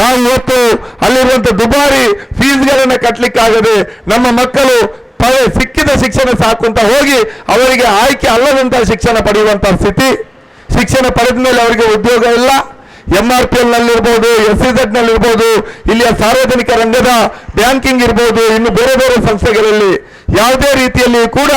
ನಾವು ಇವತ್ತು ಅಲ್ಲಿರುವಂತ ದುಬಾರಿ ಫೀಸ್ಗಳನ್ನು ಕಟ್ಟಲಿಕ್ಕಾಗದೆ ನಮ್ಮ ಮಕ್ಕಳು ಸಿಕ್ಕಿದ ಶಿಕ್ಷಣ ಸಾಕು ಅಂತ ಹೋಗಿ ಅವರಿಗೆ ಆಯ್ಕೆ ಅಲ್ಲದಂತಹ ಶಿಕ್ಷಣ ಪಡೆಯುವಂತಹ ಸ್ಥಿತಿ. ಶಿಕ್ಷಣ ಪಡೆದ ಮೇಲೆ ಅವರಿಗೆ ಉದ್ಯೋಗ ಇಲ್ಲ. ಎಂ ಆರ್ ಪಿ ಎಲ್ ನಲ್ಲಿರ್ಬೋದು ಎಸ್ ಸಿ ಝೆಡ್ ನಲ್ಲಿರ್ಬೋದು, ಇಲ್ಲಿಯ ಸಾರ್ವಜನಿಕ ರಂಗದ ಬ್ಯಾಂಕಿಂಗ್ ಇರ್ಬೋದು, ಇನ್ನು ಬೇರೆ ಬೇರೆ ಸಂಸ್ಥೆಗಳಲ್ಲಿ ಯಾವುದೇ ರೀತಿಯಲ್ಲಿ ಕೂಡ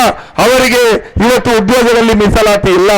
ಅವರಿಗೆ ಇವತ್ತು ಉದ್ಯೋಗದಲ್ಲಿ ಮೀಸಲಾತಿ ಇಲ್ಲ.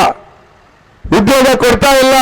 ಉದ್ಯೋಗ ಕೊಡ್ತಾ ಇಲ್ಲ.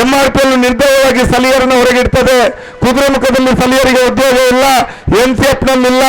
ಎಂ ಆರ್ ಪಿ ಎಲ್ ನಿರ್ದಯವಾಗಿ ಸ್ಥಳೀಯರನ್ನು ಹೊರಗಿಡ್ತದೆ. ಕುದುರೆಮುಖದಲ್ಲಿ ಸ್ಥಳೀಯರಿಗೆ ಉದ್ಯೋಗ ಇಲ್ಲ. ಎನ್ ಸಿ ಎಫ್ ನಲ್ಲಿಲ್ಲ.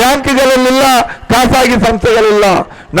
ಬ್ಯಾಂಕ್ಗಳಲ್ಲಿಲ್ಲ. ಖಾಸಗಿ ಸಂಸ್ಥೆಗಳಿಲ್ಲ.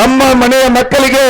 ನಮ್ಮ ಮನೆಯ ಮಕ್ಕಳಿಗೆ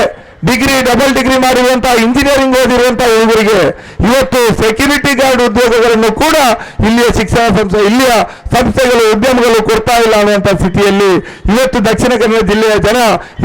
ಡಿಗ್ರಿ, ಡಬಲ್ ಡಿಗ್ರಿ ಮಾಡಿರುವಂತಹ ಇಂಜಿನಿಯರಿಂಗ್ ಓದಿರುವಂತಹ ಹುಡುಗರಿಗೆ ಇವತ್ತು ಸೆಕ್ಯೂರಿಟಿ ಗಾರ್ಡ್ ಉದ್ಯೋಗಗಳನ್ನು ಕೂಡ ಇಲ್ಲಿಯ ಶಿಕ್ಷಣ ಸಂಸ್ಥೆ, ಇಲ್ಲಿಯ ಸಂಸ್ಥೆಗಳು, ಉದ್ಯಮಗಳು ಕೊಡ್ತಾ ಇಲ್ಲ ಅನ್ನುವಂಥ ಸ್ಥಿತಿಯಲ್ಲಿ ಇವತ್ತು ದಕ್ಷಿಣ ಕನ್ನಡ ಜಿಲ್ಲೆಯ ಜನ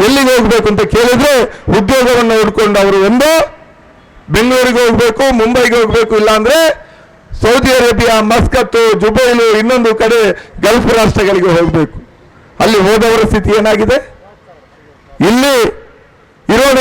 ಎಲ್ಲಿಗೆ ಹೋಗ್ಬೇಕು ಅಂತ ಕೇಳಿದ್ರೆ ಉದ್ಯೋಗವನ್ನು ಹುಡ್ಕೊಂಡು ಅವರು ಒಂದು ಬೆಂಗಳೂರಿಗೆ ಹೋಗ್ಬೇಕು, ಮುಂಬೈಗೆ ಹೋಗ್ಬೇಕು, ಇಲ್ಲಾಂದ್ರೆ ಸೌದಿ ಅರೇಬಿಯಾ, ಮಸ್ಕತ್ತು, ಜುಬೈಲು, ಇನ್ನೊಂದು ಕಡೆ ಗಲ್ಫ್ ರಾಷ್ಟ್ರಗಳಿಗೆ ಹೋಗ್ಬೇಕು. ಅಲ್ಲಿ ಹೋದವರ ಸ್ಥಿತಿ ಏನಾಗಿದೆ? ಇಲ್ಲಿ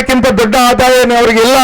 ಇರೋದಕ್ಕಿಂತ ದೊಡ್ಡ ಆದಾಯ ಏನು? ಅವರಿಗೆ ಇಲ್ಲ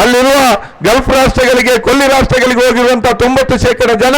ಅಲ್ಲಿರುವ ಗಲ್ಫ್ ರಾಷ್ಟ್ರಗಳಿಗೆ, ಕೊಲ್ಲಿ ರಾಷ್ಟ್ರಗಳಿಗೆ ಹೋಗಿರುವಂತಹ ತೊಂಬತ್ತು ಶೇಕಡ ಜನ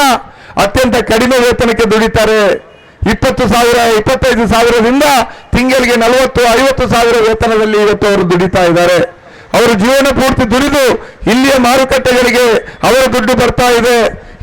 ಅತ್ಯಂತ ಕಡಿಮೆ ವೇತನಕ್ಕೆ ದುಡಿತಾರೆ. ಇಪ್ಪತ್ತು ಸಾವಿರ, ಇಪ್ಪತ್ತೈದು ಸಾವಿರದಿಂದ ತಿಂಗಳಿಗೆ ನಲವತ್ತು, ಐವತ್ತು ಸಾವಿರ ವೇತನದಲ್ಲಿ ಇವತ್ತು ಅವರು ದುಡಿತಾ ಇದ್ದಾರೆ. ಅವರು ಜೀವನ ಪೂರ್ತಿ ದುಡಿದು ಇಲ್ಲಿಯ ಮಾರುಕಟ್ಟೆಗಳಿಗೆ ಅವರ ದುಡ್ಡು ಬರ್ತಾ ಇದೆ.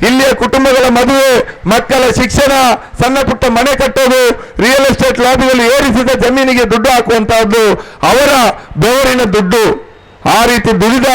ಇಲ್ಲಿಯ ಕುಟುಂಬಗಳ ಮದುವೆ, ಮಕ್ಕಳ ಶಿಕ್ಷಣ, ಸಣ್ಣ ಪುಟ್ಟ ಮನೆ ಕಟ್ಟೋದು ರಿಯಲ್ ಎಸ್ಟೇಟ್ ಲಾಬಿಯಲ್ಲಿ ಏರಿಸಿದ ಜಮೀನಿಗೆ ದುಡ್ಡು ಹಾಕುವಂತಹದ್ದು ಅವರ ಬೆವರಿನ ದುಡ್ಡು. ಆ ರೀತಿ ದುಡಿದ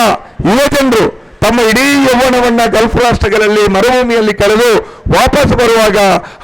ಯುವಜನರು ತಮ್ಮ ಇಡೀ ಯೌವನವನ್ನ ಗಲ್ಫ್ ರಾಷ್ಟ್ರಗಳಲ್ಲಿ ಮರುಭೂಮಿಯಲ್ಲಿ ಕಳೆದು ವಾಪಸ್ ಬರುವಾಗ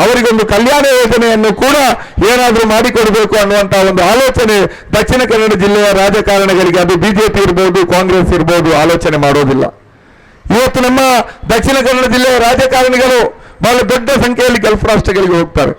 ಅವರಿಗೊಂದು ಕಲ್ಯಾಣ ಯೋಜನೆಯನ್ನು ಕೂಡ ಏನಾದರೂ ಮಾಡಿಕೊಡಬೇಕು ಅನ್ನುವಂತಹ ಒಂದು ಆಲೋಚನೆ ದಕ್ಷಿಣ ಕನ್ನಡ ಜಿಲ್ಲೆಯ ರಾಜಕಾರಣಿಗಳಿಗೆ, ಅದು ಬಿಜೆಪಿ ಇರ್ಬೋದು, ಕಾಂಗ್ರೆಸ್ ಇರ್ಬೋದು, ಆಲೋಚನೆ ಮಾಡೋದಿಲ್ಲ. ಇವತ್ತು ನಮ್ಮ ದಕ್ಷಿಣ ಕನ್ನಡ ಜಿಲ್ಲೆಯ ರಾಜಕಾರಣಿಗಳು ಬಹಳ ದೊಡ್ಡ ಸಂಖ್ಯೆಯಲ್ಲಿ ಗಲ್ಫ್ ರಾಷ್ಟ್ರಗಳಿಗೆ ಹೋಗ್ತಾರೆ.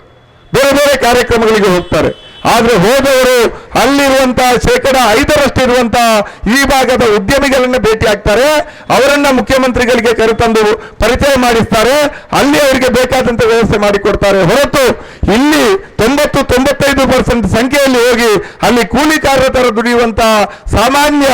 ಬೇರೆ ಬೇರೆ ಕಾರ್ಯಕ್ರಮಗಳಿಗೆ ಹೋಗ್ತಾರೆ. ಆದರೆ ಹೋದವರು ಅಲ್ಲಿರುವಂತಹ ಶೇಕಡ ಐದರಷ್ಟು ಇರುವಂತಹ ಈ ಭಾಗದ ಉದ್ಯಮಿಗಳನ್ನ ಭೇಟಿ ಆಗ್ತಾರೆ. ಅವರನ್ನ ಮುಖ್ಯಮಂತ್ರಿಗಳಿಗೆ ಕರೆತಂದು ಪರಿಚಯ ಮಾಡಿಸ್ತಾರೆ. ಅಲ್ಲಿ ಅವರಿಗೆ ಬೇಕಾದಂತ ವ್ಯವಸ್ಥೆ ಮಾಡಿಕೊಡ್ತಾರೆ. ಹೊರತು ಇಲ್ಲಿ ತೊಂಬತ್ತು, ತೊಂಬತ್ತೈದು ಪರ್ಸೆಂಟ್ ಸಂಖ್ಯೆಯಲ್ಲಿ ಹೋಗಿ ಅಲ್ಲಿ ಕೂಲಿ ತರ ದುಡಿಯುವಂತಹ ಸಾಮಾನ್ಯ,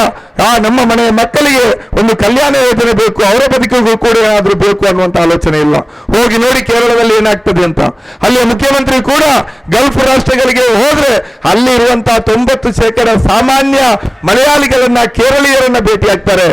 ಆ, ನಮ್ಮ ಮನೆಯ ಮಕ್ಕಳಿಗೆ ಒಂದು ಕಲ್ಯಾಣ ಯೋಜನೆ ಬೇಕು, ಅವರ ಬದುಕಿಗೂ ಕೂಡ ಏನಾದರೂ ಬೇಕು ಅನ್ನುವಂಥ ಆಲೋಚನೆ ಇಲ್ಲ. ಹೋಗಿ ನೋಡಿ ಕೇರಳದಲ್ಲಿ ಏನಾಗ್ತದೆ ಅಂತ. ಅಲ್ಲಿಯ ಮುಖ್ಯಮಂತ್ರಿ ಕೂಡ ಗಲ್ಫ್ ರಾಷ್ಟ್ರಗಳಿಗೆ ಹೋದ್ರೆ ಅಲ್ಲಿ ಇರುವಂತಹ ತೊಂಬತ್ತು ಶೇಕಡ ಸಾಮಾನ್ಯ ಮಲಯಾಳಿಗಳನ್ನ ಕೇರಳೀಯರನ್ನ ಭೇಟಿಯಾಗ್ತಾರೆ.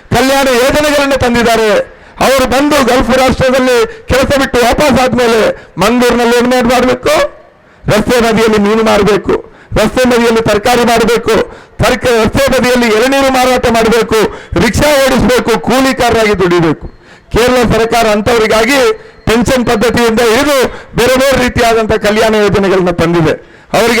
ಕಲ್ಯಾಣ ಯೋಜನೆಗಳನ್ನ ತಂದಿದ್ದಾರೆ. ಅವರು ಬಂದು ಗಲ್ಫ್ ರಾಷ್ಟ್ರದಲ್ಲಿ ಕೆಲಸ ಬಿಟ್ಟು ವಾಪಸ್ ಆದ್ಮೇಲೆ ಮಂಗಳೂರಿನಲ್ಲಿ ಏನ್ ಮಾಡಿ ಮಾಡಬೇಕು ರಸ್ತೆ ನದಿಯಲ್ಲಿ ಮೀನು ಮಾರಬೇಕು. ರಸ್ತೆ ನದಿಯಲ್ಲಿ ತರಕಾರಿ ಮಾಡಬೇಕು ತರಕಾರಿ ರಸ್ತೆ ಬದಿಯಲ್ಲಿ ಎಳನೀರು ಮಾರಾಟ ಮಾಡಬೇಕು. ರಿಕ್ಷಾ ಓಡಿಸಬೇಕು. ಕೂಲಿಕಾರರಾಗಿ ದುಡಿಬೇಕು. ಕೇರಳ ಸರ್ಕಾರ ಅಂತವರಿಗಾಗಿ ಪೆನ್ಷನ್ ಪದ್ಧತಿಯಿಂದ ಹಿಡಿದು ಬೇರೆ ಬೇರೆ ರೀತಿಯಾದಂತಹ ಕಲ್ಯಾಣ ಯೋಜನೆಗಳನ್ನ ತಂದಿದೆ. ಅವರಿಗೆ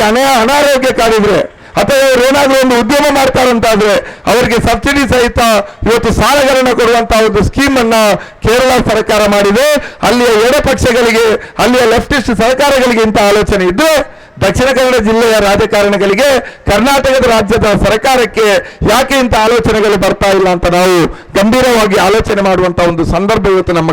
ಅನ ಅನಾರೋಗ್ಯ ಕಾಡಿದ್ರೆ, ಅಥವಾ ಅವ್ರು ಏನಾದ್ರೂ ಒಂದು ಉದ್ಯಮ ಮಾಡ್ತಾರಂತಾದ್ರೆ, ಅವರಿಗೆ ಸಬ್ಸಿಡಿ ಸಹಿತ ಇವತ್ತು ಸಾಲಗಳನ್ನು ಕೊಡುವಂತಹ ಒಂದು ಸ್ಕೀಮ್ ಅನ್ನ ಕೇರಳ ಸರ್ಕಾರ ಮಾಡಿದೆ. ಅಲ್ಲಿಯ ಎಡಪಕ್ಷಗಳಿಗೆ, ಅಲ್ಲಿಯ ಲೆಫ್ಟಿಸ್ಟ್ ಸರ್ಕಾರಗಳಿಗೆ ಇಂತಹ ಆಲೋಚನೆ ಇದ್ರೆ, ದಕ್ಷಿಣ ಕನ್ನಡ ಜಿಲ್ಲೆಯ ರಾಜಕಾರಣಿಗಳಿಗೆ ಕರ್ನಾಟಕದ ರಾಜ್ಯದ ಸರ್ಕಾರಕ್ಕೆ ಯಾಕೆ ಇಂಥ ಆಲೋಚನೆಗಳು ಬರ್ತಾ ಇಲ್ಲ ಅಂತ ನಾವು ಗಂಭೀರವಾಗಿ ಆಲೋಚನೆ ಮಾಡುವಂತ ಒಂದು ಸಂದರ್ಭ ಇವತ್ತು ನಮ್ಮ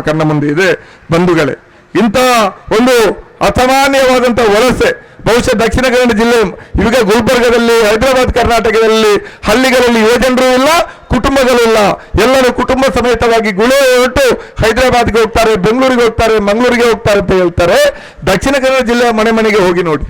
ಕಣ್ಣ ಮುಂದೆ ಇದೆ. ಬಂಧುಗಳೇ ಇಂತಹ ಒಂದು ಅಸಾಮಾನ್ಯವಾದಂಥ ವಲಸೆ ಬಹುಶಃ ದಕ್ಷಿಣ ಕನ್ನಡ ಜಿಲ್ಲೆ ಇವಾಗ ಗುಲ್ಬರ್ಗದಲ್ಲಿ, ಹೈದರಾಬಾದ್ ಕರ್ನಾಟಕದಲ್ಲಿ ಹಳ್ಳಿಗಳಲ್ಲಿ ಯುವಜನರು ಇಲ್ಲ, ಕುಟುಂಬಗಳು ಇಲ್ಲ. ಎಲ್ಲರೂ ಕುಟುಂಬ ಸಮೇತವಾಗಿ ಗುಳೆ ಹೊರಟು ಹೈದರಾಬಾದ್ಗೆ ಹೋಗ್ತಾರೆ, ಬೆಂಗಳೂರಿಗೆ ಹೋಗ್ತಾರೆ, ಮಂಗಳೂರಿಗೆ ಹೋಗ್ತಾರೆ ಅಂತ ಹೇಳ್ತಾರೆ. ದಕ್ಷಿಣ ಕನ್ನಡ ಜಿಲ್ಲೆಯ ಮನೆ ಮನೆಗೆ ಹೋಗಿ ನೋಡಿ.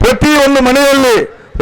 ಪ್ರತಿ ಒಂದು ಮನೆಯಲ್ಲಿ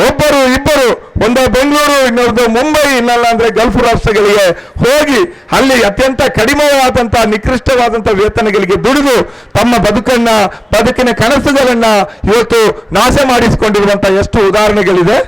ಒಬ್ಬರು, ಇಬ್ಬರು ಒಂದು ಬೆಂಗಳೂರು ಇನ್ನೊಂದು ಮುಂಬೈ, ಇನ್ನಲ್ಲ ಅಂದ್ರೆ ಗಲ್ಫ್ ರಾಷ್ಟ್ರಗಳಿಗೆ ಹೋಗಿ ಅಲ್ಲಿ ಅತ್ಯಂತ ಕಡಿಮೆಯಾದಂತಹ ನಿಕೃಷ್ಟವಾದಂತಹ ವೇತನಗಳಿಗೆ ದುಡಿದು ತಮ್ಮ ಬದುಕನ್ನ, ಬದುಕಿನ ಕನಸುಗಳನ್ನ ಇವತ್ತು ನಾಶ ಮಾಡಿಸಿಕೊಂಡಿರುವಂತಹ ಎಷ್ಟು ಉದಾಹರಣೆಗಳಿದೆ.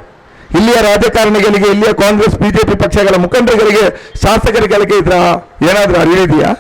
ಇಲ್ಲಿಯ ರಾಜಕಾರಣಿಗಳಿಗೆ, ಇಲ್ಲಿಯ ಕಾಂಗ್ರೆಸ್, ಬಿಜೆಪಿ ಪಕ್ಷಗಳ ಮುಖಂಡರುಗಳಿಗೆ, ಶಾಸಕರುಗಳಿಗೆ ಇದ್ರ ಏನಾದ್ರೂ ಅರಿವಿದೆಯಾ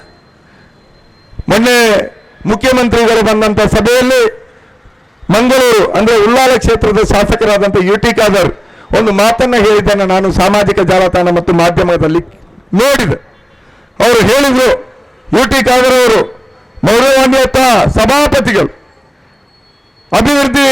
ಮೊನ್ನೆ ಮುಖ್ಯಮಂತ್ರಿಗಳು ಬಂದಂತ ಸಭೆಯಲ್ಲಿ ಮಂಗಳೂರು, ಅಂದ್ರೆ ಉಳ್ಳಾಲ ಕ್ಷೇತ್ರದ ಶಾಸಕರಾದಂತಹ ಯು ಟಿ ಖಾದರ್ ಒಂದು ಮಾತನ್ನ ಹೇಳಿದ್ದೇನೆ ನಾನು ಸಾಮಾಜಿಕ ಜಾಲತಾಣ ಮತ್ತು ಮಾಧ್ಯಮದಲ್ಲಿ ನೋಡಿದೆ. ಅವರು ಹೇಳಿದರು ಯು ಟಿ ಕಾಗರವರು ಮೌರ್ಯವಾನ್ಯತ ಸಭಾಪತಿಗಳು. ಅಭಿವೃದ್ಧಿ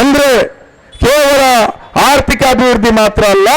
ಅಂದ್ರೆ ಕೇವಲ ಆರ್ಥಿಕ ಅಭಿವೃದ್ಧಿ ಮಾತ್ರ ಅಲ್ಲ,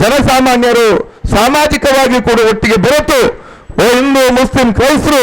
ಜನಸಾಮಾನ್ಯರು ಸಾಮಾಜಿಕವಾಗಿ ಕೂಡ ಒಟ್ಟಿಗೆ ಬೆರೆತು ಹಿಂದೂ, ಮುಸ್ಲಿಂ, ಕ್ರೈಸ್ತರು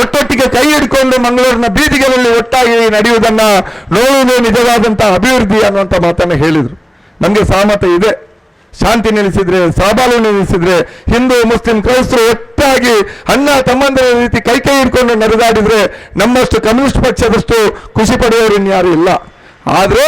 ಒಟ್ಟೊಟ್ಟಿಗೆ ಕೈ ಹಿಡ್ಕೊಂಡು ಮಂಗಳೂರಿನ ಬೀದಿಗಳಲ್ಲಿ ಒಟ್ಟಾಗಿ ನಡೆಯುವುದನ್ನ ನೋಡುವುದು ನಿಜವಾದಂತಹ ಅಭಿವೃದ್ಧಿ ಅನ್ನುವಂಥ ಮಾತನ್ನು ಹೇಳಿದ್ರು. ನಮಗೆ ಸಹಮತ ಇದೆ. ಶಾಂತಿ ನೆಲೆಸಿದ್ರೆ ಸಹಬಾಳ್ವೆ ನೆಲೆಸಿದ್ರೆ, ಹಿಂದೂ, ಮುಸ್ಲಿಂ, ಕ್ರೈಸ್ತರು ಒಟ್ಟಾಗಿ ಅಣ್ಣ, ತಮ್ಮಂದಿರ ರೀತಿ ಕೈ ಕೈ ಹಿಡ್ಕೊಂಡು ನಡೆದಾಡಿದ್ರೆ ನಮ್ಮಷ್ಟು ಕಮ್ಯುನಿಸ್ಟ್ ಪಕ್ಷದಷ್ಟು ಖುಷಿ ಪಡೆಯೋರು ಇನ್ಯಾರು ಇಲ್ಲ. ಆದ್ರೆ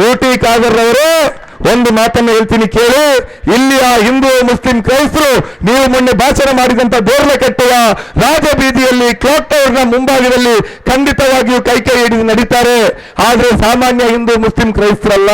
ಯು ಟಿ ಖಾದರ್ ಅವರು ಒಂದು ಮಾತನ್ನು ಹೇಳ್ತೀನಿ ಕೇಳಿ. ಇಲ್ಲಿಯ ಹಿಂದೂ ಮುಸ್ಲಿಂ ಕ್ರೈಸ್ತರು ನೀವು ಮೊನ್ನೆ ಭಾಷಣ ಮಾಡಿದಂತ ದೋರ್ಲಕಟ್ಟೆಯ ರಾಜ ಬೀದಿಯಲ್ಲಿ ಕ್ಲಾಕ್ ಟವರ್ನ ಮುಂಭಾಗದಲ್ಲಿ ಖಂಡಿತವಾಗಿಯೂ ಕೈ ಕೈ ಹಿಡಿದು ನಡೀತಾರೆ. ಆದ್ರೆ ಸಾಮಾನ್ಯ ಹಿಂದೂ ಮುಸ್ಲಿಂ ಕ್ರೈಸ್ತರಲ್ಲ.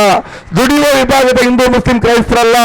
ದುಡಿಯುವ ವಿಭಾಗದ ಹಿಂದೂ ಮುಸ್ಲಿಂ ಕ್ರೈಸ್ತರಲ್ಲ.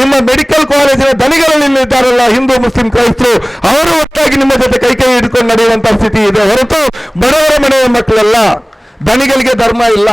ನಿಮ್ಮ ಮೆಡಿಕಲ್ ಕಾಲೇಜಿನ ದನಿಗಳಲ್ಲಿ ಇದ್ದಾರಲ್ಲ ಹಿಂದೂ ಮುಸ್ಲಿಂ ಕ್ರೈಸ್ತರು. ಅವರು ಒಟ್ಟಾಗಿ ನಿಮ್ಮ ಜೊತೆ ಕೈ ಕೈ ಹಿಡ್ಕೊಂಡು ನಡೆಯುವಂತ ಸ್ಥಿತಿ ಇದೆ ಹೊರತು ಬಡವರ ಮನೆಯ ಮಕ್ಕಳಲ್ಲ. ದಣಿಗಳಿಗೆ ಧರ್ಮ ಇಲ್ಲ.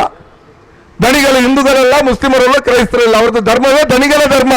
ದಣಿಗಳು ಹಿಂದೂಗಳಲ್ಲ, ಮುಸ್ಲಿಮರಲ್ಲ, ಕ್ರೈಸ್ತರಲ್ಲ. ಅವ್ರದ್ದು ಧರ್ಮವೇ ದಣಿಗಳ ಧರ್ಮ.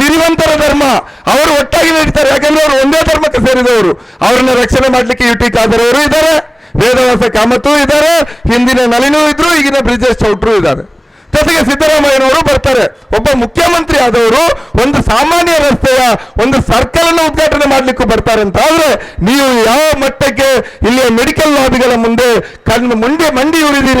ಸಿರಿವಂತರ ಧರ್ಮ. ಅವರು ಒಟ್ಟಾಗಿ ನಡೀತಾರೆ. ಯಾಕಂದ್ರೆ ಅವರು ಒಂದೇ ಧರ್ಮಕ್ಕೆ ಸೇರಿದವರು. ಅವರನ್ನ ರಕ್ಷಣೆ ಮಾಡಲಿಕ್ಕೆ ಯುಟಿ ಖಾದರ್ ಇದ್ದಾರೆ. ವೇದವಾಸ ಕಾಮತ್ತೂ ಇದ್ದಾರೆ. ಹಿಂದಿನ ನಲಿನೂ ಇದ್ರು, ಈಗಿನ ಬ್ರಿಜೇಶ್ ಚೌಟ್ರು ಇದ್ದಾರೆ. ಜೊತೆಗೆ ಸಿದ್ದರಾಮಯ್ಯನವರು ಬರ್ತಾರೆ. ಒಬ್ಬ ಮುಖ್ಯಮಂತ್ರಿ ಆದವರು ಒಂದು ಸಾಮಾನ್ಯ ರಸ್ತೆಯ ಒಂದು ಸರ್ಕಲ್ ಅನ್ನು ಉದ್ಘಾಟನೆ ಮಾಡ್ಲಿಕ್ಕೂ ಬರ್ತಾರೆ ಅಂತ ಆದ್ರೆ ನೀವು ಯಾವ ಮಟ್ಟಕ್ಕೆ ಇಲ್ಲಿಯ ಮೆಡಿಕಲ್ ಲಾಬಿಗಳ ಮುಂದೆ ಕಣ್ಣು ಮುಂದೆ ಮಂಡಿ ಉಳಿದೀರಿ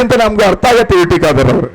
ಅಂತ ನಮ್ಗೆ ಅರ್ಥ ಆಗತ್ತೆ ಯುಟಿ ಖಾದರ್ ಅವರು.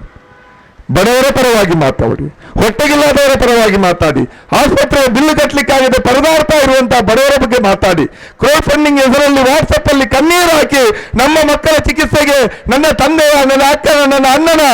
ಬಡವರ ಪರವಾಗಿ ಮಾತಾಡಿ, ಹೊಟ್ಟೆಗಿಲ್ಲದವರ ಪರವಾಗಿ ಮಾತಾಡಿ ಆಸ್ಪತ್ರೆ ಬಿಲ್ಲು ಕಟ್ಟಲಿಕ್ಕಾಗದೆ ಪರದಾಡ್ತಾ ಇರುವಂತಹ ಬಡವರ ಬಗ್ಗೆ ಮಾತಾಡಿ ಕ್ರೌಡ್ ಫಂಡಿಂಗ್ ಹೆಸರಲ್ಲಿ ವಾಟ್ಸಪ್ ಅಲ್ಲಿ ಕಣ್ಣೀರು ಹಾಕಿ ನಮ್ಮ ಮಕ್ಕಳ ಚಿಕಿತ್ಸೆಗೆ, ನನ್ನ ತಂದೆಯ, ನನ್ನ ಅಕ್ಕನ, ನನ್ನ ಅಣ್ಣನ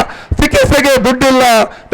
ಚಿಕಿತ್ಸೆಗೆ ದುಡ್ಡಿಲ್ಲ.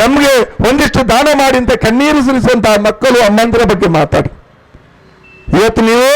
ನಮಗೆ ಒಂದಿಷ್ಟು ದಾನ ಮಾಡಿ ಅಂತ ಕಣ್ಣೀರು ಸುರಿಸುವಂತಹ ಮಕ್ಕಳು ಅಮ್ಮಂದಿರ ಬಗ್ಗೆ ಮಾತಾಡಿ. ಇವತ್ತು ನೀವು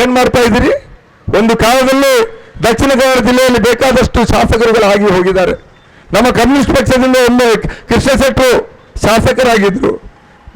ಏನ್ ಮಾಡ್ತಾ ಇದ್ದೀರಿ? ಒಂದು ಕಾಲದಲ್ಲಿ ದಕ್ಷಿಣ ಕನ್ನಡ ಜಿಲ್ಲೆಯಲ್ಲಿ ಬೇಕಾದಷ್ಟು ಶಾಸಕರುಗಳು ಆಗಿ ಹೋಗಿದ್ದಾರೆ. ನಮ್ಮ ಕಮ್ಯುನಿಸ್ಟ್ ಪಕ್ಷದಿಂದ ಒಮ್ಮೆ ಕೃಷ್ಣ ಶೆಟ್ಟರು ಶಾಸಕರಾಗಿದ್ರು.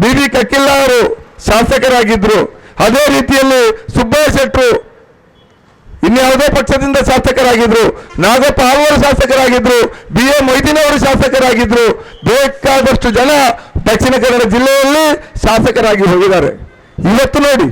ಬಿ ಬಿ ಕಕ್ಕಿಲ್ಲ ಅವರು ಶಾಸಕರಾಗಿದ್ರು. ಅದೇ ರೀತಿಯಲ್ಲಿ ಸುಬ್ಬಯ್ಯ ಶೆಟ್ಟರು ಇನ್ಯಾವುದೇ ಪಕ್ಷದಿಂದ ಶಾಸಕರಾಗಿದ್ರು. ನಾಗಪ್ಪ ಅವರು ಶಾಸಕರಾಗಿದ್ರು. ಬಿ ಎ ಮೊಯ್ದಿನ ಅವರು ಶಾಸಕರಾಗಿದ್ರು. ಬೇಕಾದಷ್ಟು ಜನ ದಕ್ಷಿಣ ಕನ್ನಡ ಜಿಲ್ಲೆಯಲ್ಲಿ ಶಾಸಕರಾಗಿ ಹೋಗಿದ್ದಾರೆ. ಇವತ್ತು ನೋಡಿ,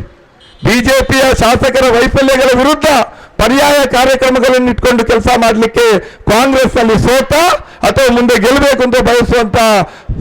ಬಿಜೆಪಿಯ ಶಾಸಕರ ವೈಫಲ್ಯಗಳ ವಿರುದ್ಧ ಪರ್ಯಾಯ ಕಾರ್ಯಕ್ರಮಗಳನ್ನು ಇಟ್ಕೊಂಡು ಕೆಲಸ ಮಾಡಲಿಕ್ಕೆ ಕಾಂಗ್ರೆಸ್ ಅಲ್ಲಿ ಸೋತ ಅಥವಾ ಮುಂದೆ ಗೆಲ್ಲಬೇಕು ಅಂತ ಬಯಸುವಂತ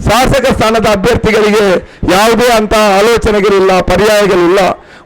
ಶಾಸಕ ಸ್ಥಾನದ ಅಭ್ಯರ್ಥಿಗಳಿಗೆ ಯಾವುದೇ ಅಂತ ಆಲೋಚನೆಗಳಿಲ್ಲ, ಪರ್ಯಾಯಗಳಿಲ್ಲ.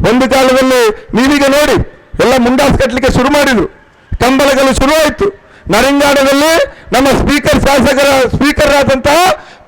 ಒಂದು ಕಾಲದಲ್ಲಿ ನೀವೀಗ ನೋಡಿ, ಎಲ್ಲ ಮುಂಡಾಸ್ ಕಟ್ಟಲಿಕ್ಕೆ ಶುರು ಮಾಡಿದ್ರು. ಕಂಬಳಗಳು ಶುರುವಾಯಿತು. ನರಿಂಗಾಡದಲ್ಲಿ ನಮ್ಮ ಸ್ಪೀಕರ್ ಶಾಸಕರ ಸ್ಪೀಕರ್ ಆದಂತಹ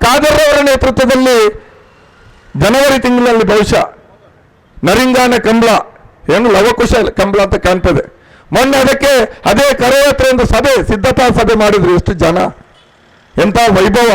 ಖಾದರ್ ಅವರ ನೇತೃತ್ವದಲ್ಲಿ ಜನವರಿ ತಿಂಗಳಲ್ಲಿ ಬಹುಶಃ ನರಿಂಗಾನ ಕಂಬಳ, ಏನು ಲವಕುಶ ಕಂಬಳ ಅಂತ ಕಾಣ್ತದೆ. ಮೊನ್ನೆ ಅದಕ್ಕೆ ಅದೇ ಕರೆಯತ್ರ ಒಂದು ಸಭೆ, ಸಿದ್ಧತಾ ಸಭೆ ಮಾಡಿದ್ರು ಎಷ್ಟು ಜನ. ಎಂಥ ವೈಭವ.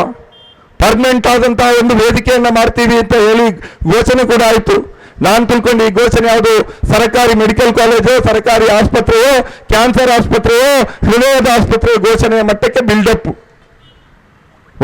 ಪರ್ಮನೆಂಟ್ ಆದಂತಹ ಒಂದು ವೇದಿಕೆಯನ್ನ ಮಾಡ್ತೀವಿ ಅಂತ ಹೇಳಿ ಘೋಷಣೆ ಕೂಡ ಆಯಿತು. ನಾನು ತಿಳ್ಕೊಂಡು ಈ ಘೋಷಣೆ ಯಾವುದು, ಸರ್ಕಾರಿ ಮೆಡಿಕಲ್ ಕಾಲೇಜು ಸರ್ಕಾರಿ ಆಸ್ಪತ್ರೆಯೋ ಕ್ಯಾನ್ಸರ್ ಆಸ್ಪತ್ರೆಯೋ, ಹೃದಯದ ಆಸ್ಪತ್ರೆಯೋ ಘೋಷಣೆಯ ಮಟ್ಟಕ್ಕೆ ಬಿಲ್ಡಪ್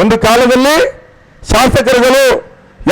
ಒಂದು ಕಾಲದಲ್ಲಿ ಶಾಸಕರುಗಳು,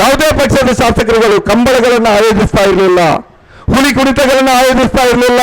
ಯಾವುದೇ ಪಕ್ಷದ ಶಾಸಕರುಗಳು ಕಂಬಳಗಳನ್ನು ಆಯೋಜಿಸ್ತಾ ಇರಲಿಲ್ಲ. ಹುಲಿ ಕುಣಿತಗಳನ್ನು ಆಯೋಜಿಸ್ತಾ ಇರಲಿಲ್ಲ.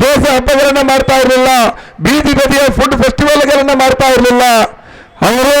ದೋಸೆ ಹಬ್ಬಗಳನ್ನು ಮಾಡ್ತಾ ಇರಲಿಲ್ಲ. ಬೀದಿ ಬದಿಯ ಫುಡ್ ಫೆಸ್ಟಿವಲ್ಗಳನ್ನು ಮಾಡ್ತಾ ಇರಲಿಲ್ಲ. ಅವರು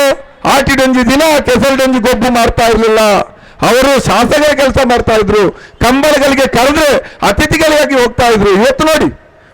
ಆಟಿಡೊಂಜಿ ದಿನ ಕೆಸರಿಡೊಂಜಿ ಗೊಬ್ಬು ಮಾಡ್ತಾ ಇರಲಿಲ್ಲ. ಅವರು ಶಾಸಕರ ಕೆಲಸ ಮಾಡ್ತಾ ಇದ್ರು. ಕಂಬಳಗಳಿಗೆ ಕರೆದ್ರೆ ಅತಿಥಿಗಳಿಗಾಗಿ ಹೋಗ್ತಾ ಇದ್ರು. ಇವತ್ತು ನೋಡಿ,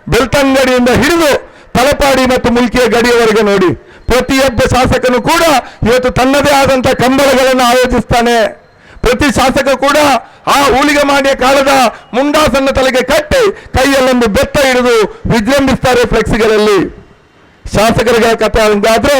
ಬೆಳ್ತಂಗಡಿಯಿಂದ ಹಿಡಿದು ತಲಪಾಡಿ ಮತ್ತು ಮುಲ್ಕಿಯ ಗಡಿಯವರೆಗೆ ನೋಡಿ. ಪ್ರತಿಯೊಬ್ಬ ಶಾಸಕನು ಕೂಡ ಇವತ್ತು ತನ್ನದೇ ಆದಂತ ಕಂಬಳಗಳನ್ನು ಆಯೋಜಿಸ್ತಾನೆ. ಪ್ರತಿ ಶಾಸಕ ಕೂಡ ಆ ಹೂಳಿಗೆ ಮಾಡಿಯ ಕಾಲದ ಮುಂಡಾಸನ್ನ ತಲೆಗೆ ಕಟ್ಟಿ ಕೈಯಲ್ಲೊಂದು ಬೆತ್ತ ಹಿಡಿದು ವಿಜೃಂಭಿಸ್ತಾರೆ ಫ್ಲೆಕ್ಸಿಗಳಲ್ಲಿ. ಶಾಸಕರಿಗೆ ಕಥೆ ಹಂಗಾದ್ರೆ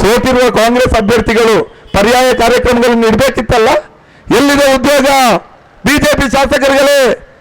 ಸೋತಿರುವ ಕಾಂಗ್ರೆಸ್ ಅಭ್ಯರ್ಥಿಗಳು ಪರ್ಯಾಯ ಕಾರ್ಯಕ್ರಮಗಳನ್ನು ಇಡಬೇಕಿತ್ತಲ್ಲ ಎಲ್ಲಿದೆ ಉದ್ಯೋಗ? ಬಿಜೆಪಿ ಶಾಸಕರುಗಳೇ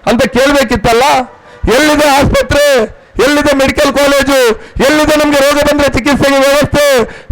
ಅಂತ ಕೇಳಬೇಕಿತ್ತಲ್ಲ? ಎಲ್ಲಿದೆ ಆಸ್ಪತ್ರೆ? ಎಲ್ಲಿದೆ ಮೆಡಿಕಲ್ ಕಾಲೇಜು? ಎಲ್ಲಿದೆ ನಮಗೆ ರೋಗ ಬಂದ್ರೆ ಚಿಕಿತ್ಸೆಗೆ ವ್ಯವಸ್ಥೆ?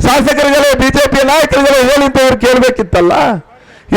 ಶಾಸಕರುಗಳೇ ಬಿಜೆಪಿ ನಾಯಕರುಗಳೇ ಹೇಳಿ ಅಂತ ಅವ್ರು ಕೇಳಬೇಕಿತ್ತಲ್ಲ?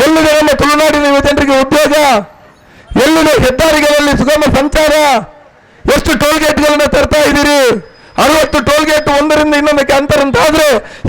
ಎಲ್ಲಿದೆ ನಮ್ಮ ತುಳುನಾಡಿನ ಯುವಜನರಿಗೆ ಉದ್ಯೋಗ? ಎಲ್ಲಿದೆ ಹೆದ್ದಾರಿಗಳಲ್ಲಿ ಸುಗಮ ಸಂಚಾರ? ಎಷ್ಟು ಟೋಲ್ ಗೇಟ್ಗಳನ್ನ ತರ್ತಾ ಇದ್ದೀರಿ? ಅರವತ್ತು ಟೋಲ್ ಗೇಟ್ ಒಂದರಿಂದ ಇನ್ನೊಂದಕ್ಕೆ ಅಂತರ ಅಂತ ಆದ್ರೆ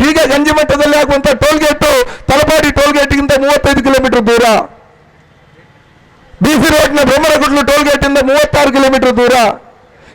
ಈಗ ಗಂಜಿ ಮಟ್ಟದಲ್ಲಿ ಆಗುವಂತ ಟೋಲ್ ಗೇಟ್ ತಲಪಾಡಿ ಟೋಲ್ ಗೇಟ್ಗಿಂತ ಮೂವತ್ತೈದು ಕಿಲೋಮೀಟರ್ ದೂರ. ಬಿಸಿ ರೋಡ್ನ ಬ್ರಹ್ಮರಗುಡ್ಲು ಟೋಲ್ ಇಂದ ಮೂವತ್ತಾರು ಕಿಲೋಮೀಟರ್ ದೂರ.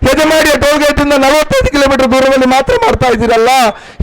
ಹೆಜಮಾಡಿಯ ಟೋಲ್ ಇಂದ ನಲವತ್ತೈದು ಕಿಲೋಮೀಟರ್ ದೂರದಲ್ಲಿ ಮಾತ್ರ ಮಾಡ್ತಾ ಇದ್ದೀರಲ್ಲ?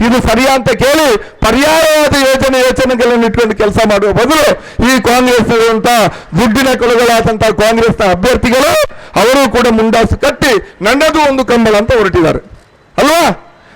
ಇದು ಸರಿಯಾ ಅಂತ ಕೇಳಿ ಪರ್ಯಾಯವಾದ ಯೋಜನೆ ಯೋಚನೆಗಳನ್ನು ಇಟ್ಕೊಂಡು ಕೆಲಸ ಮಾಡುವ ಬದಲು ಈ ಕಾಂಗ್ರೆಸ್ ದುಡ್ಡಿನ ಕೊಳಗಳಾದಂತಹ ಕಾಂಗ್ರೆಸ್ನ ಅಭ್ಯರ್ಥಿಗಳು ಅವರು ಕೂಡ ಮುಂಡಾಸು ಕಟ್ಟಿ ನನ್ನದು ಒಂದು ಕಂಬಳ ಅಂತ ಹೊರಟಿದ್ದಾರೆ. ಅಲ್ವಾ?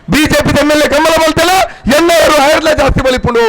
BJP M L A Kambala ಬಲ್ತಲ್ಲ ಎನ್ನವರು ಹೈರ್ಲ ಜಾಸ್ತಿ ಬಲಿಪುಂಡು.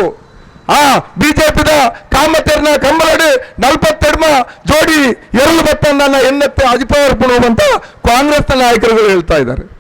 ಆ, ಬಿಜೆಪಿದ ಕಾಮತೆರ್ನ ಕಂಬಳಡು ನಲ್ಪತ್ತೆಡ್ಮ ಜೋಡಿ ಎರಳು ಬತ್ತನ್ನ ಎನ್ನತ್ತೆ ಅಜಿಪಾರ್ಪಣು ಅಂತ ಕಾಂಗ್ರೆಸ್ನ ನಾಯಕರುಗಳು ಹೇಳ್ತಾ ಇದ್ದಾರೆ.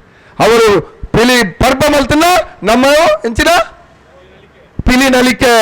ಅವರು ಪಿಲಿ ಪರ್ಬ ಮಲ್ತಿನ ನಮ್ಮ ಎಂಚಿನ? ಪಿಲಿ ನಲಿಕೆ.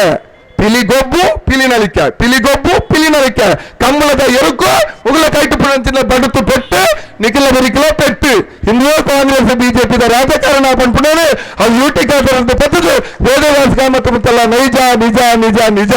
ಪಿಲಿ ಗೊಬ್ಬು, ಪಿಲಿ ನಲಿಕೆ. ಕಮ್ಮಲದ ಎರುಕು ಉಗುಲ ಕೈಟು ಪುಣಂಚಿನ ಬಡುತ್ತು ಪೆಟ್ಟು, ನಿಖಿಲ ಬರಿಕಿಲ ಪೆಟ್ಟು. ಹಿಂದೂ ಕಾಂಗ್ರೆಸ್, ಬಿಜೆಪಿದ ರಾಜಕಾರಣ ಪಂಪುಣೇನೆ ಅದು ಯೂಟಿ ಕಾದಂತ ಪದ್ದತಿ ವೇದವಾಸ ಕಾಮತ್ತು ಮುತ್ತಲ್ಲ ನೈಜ, ನಿಜ ನಿಜ ನಿಜ.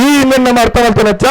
ಈ ಇನ್ನೆನ್ನ ಮಾಡ್ತಾ ಮಲ್ತನಚ್ಚ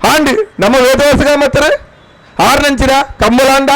ಹಾಂಡಿ, ನಮ್ಮ ವೇದವಾಸ ಕಾಮತ್ತರೆ ಆರ್ನಂಚಿನ, ಕಂಬಳಾಂಡ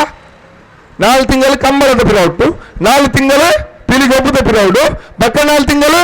ನಾಲ್ಕು ತಿಂಗಳು ಕಂಬಳದ ಪಿರೌಟು ನಾಲ್ಕು ತಿಂಗಳು ಪಿಲಿಗೊಬ್ಬದ ಪಿರೌಡು ಬಕ್ಕ ನಾಲ್ಕು ತಿಂಗಳು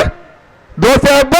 ದೋಸೆ ಹಬ್ಬ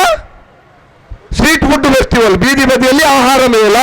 ಸ್ಟ್ರೀಟ್ ಫುಡ್ ಫೆಸ್ಟಿವಲ್ ಬೀದಿ ಬದಿಯಲ್ಲಿ ಆಹಾರ ಮೇಳ.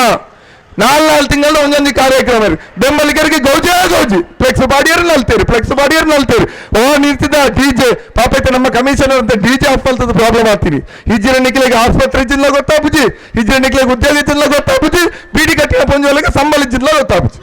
ನಾಲ್ ನಾಲ್ ತಿಂಗಳ ಒಂದೊಂದು ಕಾರ್ಯಕ್ರಮ. ಬೆಂಬಲಿಗರಿಗೆ ಗೌಜಿ ಗೌಜಿ ಫ್ಲೆಕ್ಸ್ ಬಾಡಿಯರ್ ನಲ್ತೇರಿ ಫ್ಲೆಕ್ಸ್ ಬಾಡಿಯರ್ ನಲ್ತೇರಿ ಓ, ನಿಂತಿದ್ದ ಡಿಜೆ ಪಾಪೈತೆ ನಮ್ಮ ಕಮಿಷನರ್ ಅಂತ ಡಿಜೆ ಅಪ್ಪಲ್ತದ ಪ್ರಾಬ್ಲಮ್ ಆಗ್ತೀನಿ. ಇಜ್ಜಿನ ನಿಕ್ಲೆಗೆ ಆಸ್ಪತ್ರೆ ಜಿಲ್ಲ ಗೊತ್ತಾಪುಜಿ ಇಜ್ಜಿನ ನಿಕ್ಲೆಗೆ ಉದ್ಯೋಗ ಜಿಲ್ಲ ಗೊತ್ತಾಪುಜಿ ಬೀಡಿ ಕಟ್ಟಿನ ಪಂಜೋಲಿಗೆ ಸಂಬಳ ಜಿಲ್ಲ ಗೊತ್ತಾಪುಜಿ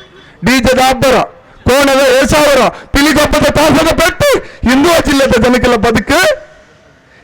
ಡಿಜೆದ ಅಬ್ಬರ. போனதை ஏசாவரம் ಪಿಲಿಗೊಬ್ಬದ ತಾಸನ ಪೆಟ್ಟು ಹಿಂದೂ ಜಿಲ್ಲೆದ ಜನಕಲ ಬದುಕು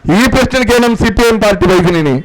ఈ ప్రశ్నకి ఏనం సిపిఎం పార్టీ వైఖరిని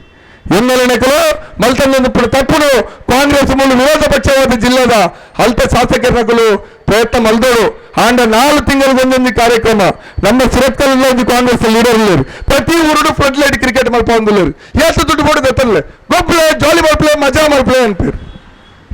ఎన్నెల ఎన్నికలు మల్తన్నప్పుడు తప్పుడు కాంగ్రెస్ ముందు విరోధపక్షవాద జిల్ಲೆದ ಅಲ್ತ ಶಾಸಕರಗಳು ಪ್ರಯತ್ನ ಮಲ್ದೋಡು ಆಂಡ ನಾಲ್ಕು ತಿಂಗಳಿಗೊಂದೊಂದು ಕಾರ್ಯಕ್ರಮ ನಮ್ಮ ಸುರತ್ಕಲ್ನ ಒಂದು ಕಾಂಗ್ರೆಸ್ ಲೀಡರ್ లేరు ಪ್ರತಿ ಊರು ಫ್ಲಡ್ ಲೈಟ್ ಕ್ರಿಕೆಟ್ ಮಲ್ಪ ಒಂದು లేరు ಎಷ್ಟು ದುಡ್ಡು ಕೊಡೋದು ಗೊತ್ತಲ್ಲ ಗೊಬ್ಬಳೆ ಜಾಲಿಬಾಲ್ ಪ್ಲೇ ಮಜಾ ಮಲ್ಪ್ಲೇ ಅಂತಾರೆ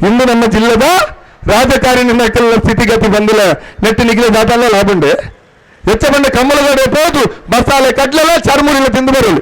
ಇಂದು ನಮ್ಮ ಜಿಲ್ಲೆದ ರಾಜಕಾರಣಿ ನಾಯಕರ ಸ್ಥಿತಿಗತಿ ಬಂದಿಲ್ಲ. ನೆಟ್ಟು ನಿಖಿಲ ದಾಟಲ್ಲ ಲಾಭುಂಡೆ ಹೆಚ್ಚ ಬಂದ ಕಮ್ಮಲಗಡೆ ಹೋದು ಮಸಾಲೆ ಕಡ್ಲೆಲ್ಲ ಚರ್ಮುರಿಲ್ಲ ತಿಂದು ಬರಲು.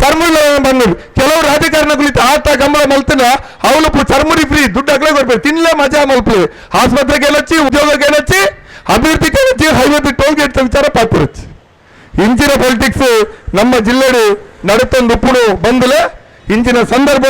ಚರ್ಮುರಿಲ್ಲ ಬಂದ್ರು ಕೆಲವು ರಾಜಕಾರಣಿಗಳು ಆತ ಕಂಬಳ ಮಲ್ತಿನ ಅವಳು ಚರ್ಮುರಿ ಫ್ರೀ ದುಡ್ಡು ಅಗ್ಲೇ ಕೊಡ್ಬೇಕು. ತಿನ್ಲೇ ಮಜಾ ಮಲ್ಪಲೆ ಆಸ್ಪತ್ರೆಗೆ ಏನಚ್ಚಿ ಉದ್ಯೋಗಕ್ಕೆ ಏನಚ್ಚಿ ಅಭಿವೃದ್ಧಿಗೆ ಏನಚ್ಚಿ ಹೈವೇ ಟೋಲ್ ಗೇಟ್ ವಿಚಾರ ಪಾತ್ರಚ್ಚಿ ಇಂಚಿನ ಪೊಲಿಟಿಕ್ಸ್ ನಮ್ಮ ಜಿಲ್ಲೆಡು ನಡುತ್ತೊಂದು ಉಪ್ಪುಡು ಬಂದಲೆ ಇಂಚಿನ ಸಂದರ್ಭ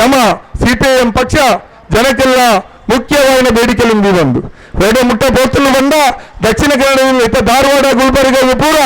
ನಮ್ಮ ಸಿಪಿಐಎಂ ಪಕ್ಷ ಜನಕ್ಕೆಲ್ಲ ಮುಖ್ಯವಾದ ಬೇಡಿಕೆಲಿಂದ ಬಂದು ರೇಡಿಯೋ ಮುಟ್ಟ ಪೋಸ್ತಲು ಬಂದ ದಕ್ಷಿಣ ಕನ್ನಡದಲ್ಲಿ ಇತ್ತ ಧಾರವಾಡ ಗುಲ್ಬರ್ಗ ಪೂರ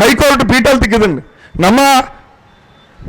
ಹೈಕೋರ್ಟ್ ಪೀಠಲ್ ತಿಕ್ಕಿದಂಡು ನಮ್ಮ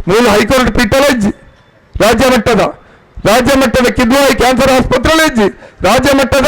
ಮೂಲ ಹೈಕೋರ್ಟ್ ಪೀಠಲ ಇಜ್ಜಿ ರಾಜ್ಯ ಮಟ್ಟದ ರಾಜ್ಯ ಮಟ್ಟದ ಕಿದ್ವಾಯಿ ಕ್ಯಾನ್ಸರ್ ಆಸ್ಪತ್ರೆಯಲ್ಲಿ ಇಜ್ಜಿ ರಾಜ್ಯ ಮಟ್ಟದ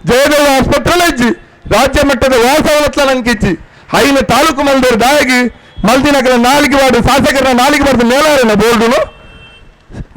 ಜಯದೇವ ಆಸ್ಪತ್ರೆಯಲ್ಲಿ ಇಜ್ಜಿ ರಾಜ್ಯ ಮಟ್ಟದ ವಾಸವಲತ್ಲ ನಂಕಿಚ್ಚಿ ಐನ ತಾಲೂಕು ಮಲ್ದೂರು ದಾಯಗಿ ಮಲ್ದಿನಗರ ನಾಲಿಗೆ ವಾರ್ಡು ಶಾಸಕರ ನಾಲಿಗೆ ಬಾರ್ದು ಮೇಲಾರನ ಬೋರ್ಡುನು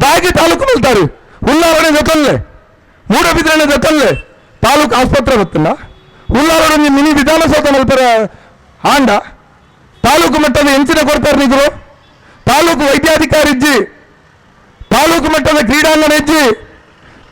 ದಾಯಗಿ ತಾಲೂಕು ಮಲ್ತಾರೆ ಉಲ್ಲಾವಣೆ ಜೊತಲ್ಲೇ ಮೂಡಬಿದ್ರನೆ ಜೊತಲ್ಲೇ ತಾಲೂಕು ಆಸ್ಪತ್ರೆ ಗೊತ್ತಿಲ್ಲ. ಉಲ್ಲಾವಣೆ ಮಿನಿ ವಿಧಾನಸೌಧ ಮಲ್ಪರ ಆಂಡ. ತಾಲೂಕು ಮಟ್ಟದ ಹೆಂಚಿನ ಕೊಡ್ತಾರೆ ನಿಜರು ತಾಲೂಕು ವೈದ್ಯಾಧಿಕಾರಿ ಇಜ್ಜಿ. ತಾಲೂಕು ಮಟ್ಟದ ಕ್ರೀಡಾಂಗಣ ಇಜ್ಜಿ.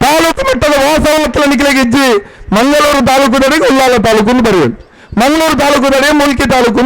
ತಾಲೂಕು ಮಟ್ಟದ ವಾಸವಲತ್ತಲ ನಿಖಿಲಿಗೆ ಇಜ್ಜಿ. ಮಂಗಳೂರು ತಾಲೂಕು ದಡೆಗೆ ಉಲ್ಲಾಲ ತಾಲೂಕು ಬರೆಯಲು ಮಂಗಳೂರು ತಾಲೂಕು ದಡೆ ಮುಲ್ಕಿ ತಾಲೂಕು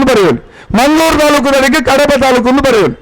ಮಂಗಳೂರು ತಾಲೂಕುದವರಿಗೆ ಕಡಬ ತಾಲೂಕು ಎಂದು ಬರೆಯಲು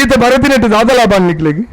ಈತ ಬರೆದಿನಟ್ಟು ದಾದ ಲಾಭ ನಿಕ್ಲಿಗೆ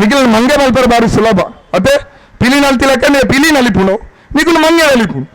ನಿಖಿಲ್ ಮಂಗೆ ಮಲ್ಪರ ಬಾರಿ ಸುಲಭ. ಅತ್ತೆ ಪಿಲಿ ನಲ್ತಿ ಲೆಕ್ಕನೆ ಪಿಲಿ ನಲಿಪುನು ನಿಖಿಲ್ ಮಂಗೆ ನಲಿಪುನು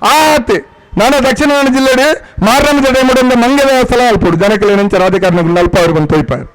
ಆತೆ ನಾನು ದಕ್ಷಿಣ ಕನ್ನಡ ಜಿಲ್ಲೆಡೆ ಮಾರಣದ ಟೈಮುಡಂದ ಮಂಗೆ ಸ್ಥಳ ಅಲ್ಪುಡು ಜನಕಲೆ ನಂಚ ರಾಜಕಾರಣಿಗಳು ನಲ್ಪ ಅವರು ಬಂದು ತೊಯ್ಪಾರು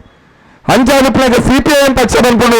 ಅಂಚಾದುಪ್ಪನಾಗ ಸಿಪಿಐಎಂ ಪಕ್ಷ ಬಂದ್ಕೊಂಡು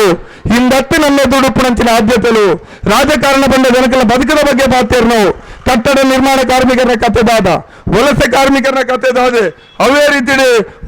ಹಿಂದತ್ತು ನನ್ನ ದುಡುಪ್ಪುನಂಚಿನ ಆದ್ಯತೆಲು ರಾಜಕಾರಣ ಬಂದ ಜನಕಲ ಬದುಕದ ಬಗ್ಗೆ ಮಾತೇರು ನಾವು ಕಟ್ಟಡ ನಿರ್ಮಾಣ ಕಾರ್ಮಿಕರ ಕಥೆದಾದ ವಲಸೆ ಕಾರ್ಮಿಕರ ಕಥೆದಾದೆ ಅವೇ ರೀತಿ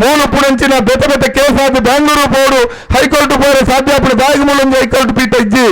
ಮೂಲು ಪುಣಂಚಿನ ಬೆತ ಬೆತ ಕೇಸ್ ಆದ ಬ್ಯಾಂಗ್ಳೂರು ಬೋರ್ಡು ಹೈಕೋರ್ಟ್ ಬೋರ್ಡ್ ಸಾಧ್ಯ ಪಡ ದಾಯಗಮೂಲೊಂದು ಹೈಕೋರ್ಟ್ ಪೀಠ ಇಜ್ಜಿ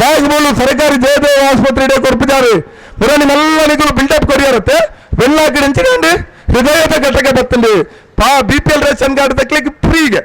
ದಾಯಕಗಳು ಸರ್ಕಾರಿ ಜಯದೇವ ಆಸ್ಪತ್ರೆಗೆ ಕೊಡ್ತಿದ್ದಾರೆ ಇವರಲ್ಲಿ ಮೆಲ್ಲನಿಗೂ ಬಿಲ್ಡಪ್ ಕೊರಿಯಾರುತ್ತೆ ಬೆಲ್ಲ ಗಿಡಂಚಿನಂడి ಹೃದಯದ ಘಟಕ ಬರ್ತಂడి ಪಾ B P L ration card ತಕ್ಲಿಕ್ಕೆ ಫ್ರೀಗೆ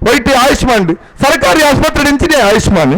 ವೈಟಿ ಆಯುಷ್ಮಾನ್ ಸರ್ಕಾರಿ ಆಸ್ಪತ್ರೆ ಇಂಚಿನೇ ಆಯುಷ್ಮಾನ್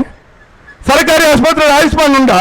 ಸರ್ಕಾರಿ ಆಸ್ಪತ್ರೆ ಆಯುಷ್ಮಾನ್ ಉಂಡ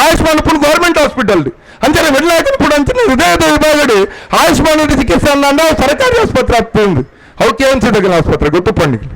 ಆಯುಷ್ಮಾನ್ ಪುಲ್ ಗೌರ್ಮೆಂಟ್ ಹಾಸ್ಪಿಟಲ್ ಅಂಚನೆ ಬೆಳ್ಳಾಕಿನ ಪುಡ ಅಂಚನೆ ಹೃದಯದ ವಿಭಾಗಡಿ ಆಯುಷ್ಮಾನ್ ಚಿಕಿತ್ಸೆ ಅನ್ನ ಸರ್ಕಾರಿ ಆಸ್ಪತ್ರೆ ಆಗ್ತದೆ ಅವಕ್ಕೆ ಅನ್ಸಿದಾಗ ಆಸ್ಪತ್ರೆ ಗೊತ್ತು ಪಂಡಿಗೆ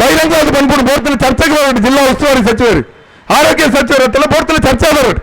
ಬಹಿರಂಗ ಅದು ಬಂದ್ಬಿಟ್ಟು ಬೋರ್ತಿನ ಚರ್ಚೆಗೆ ಜಿಲ್ಲಾ ಉಸ್ತುವಾರಿ ಸಚಿವರು ಆರೋಗ್ಯ ಸಚಿವರು ತಲೆಬೋಡ್ತಲೇ ಚರ್ಚೆ ಆದವರು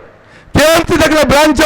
ಕೆ ಎಮ್ ಸಿ ತಗ್ಗಿನ ಬ್ರಾಂಚ್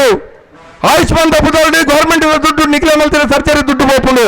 ಆಯುಷ್ಮಾನ್ ತಪ್ಪದವ್ರಿಗೆ ಗೌರ್ಮೆಂಟ್ ದುಡ್ಡು ನಿಖಿಲ ಮಲ್ತಾರೆ ಸರ್ಕಾರಿ ದುಡ್ಡು ಹೋಗ್ಕೊಂಡು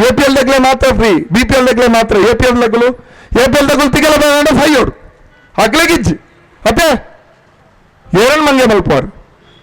ಎ ಪಿ ಎಲ್ ದಗ್ಲೆ ಮಾತ್ರ ಫ್ರೀ ಬಿ ಪಿ ಎಲ್ ದಗ್ಲೆ ಮಾತ್ರ ಎ ಪಿ ಎಲ್ ದಗ್ಲು ಎ ಪಿ ಎಲ್ ದಗ್ಲು ತಿಗಲ ಬೇಡ ಫೈ ಅವ್ರು ಅಗ್ಲಗಿಜ್ಜಿ ಅತ್ತೆ ಏರನ್ ಮಂಗೆ ಮಲ್ಪವಾರು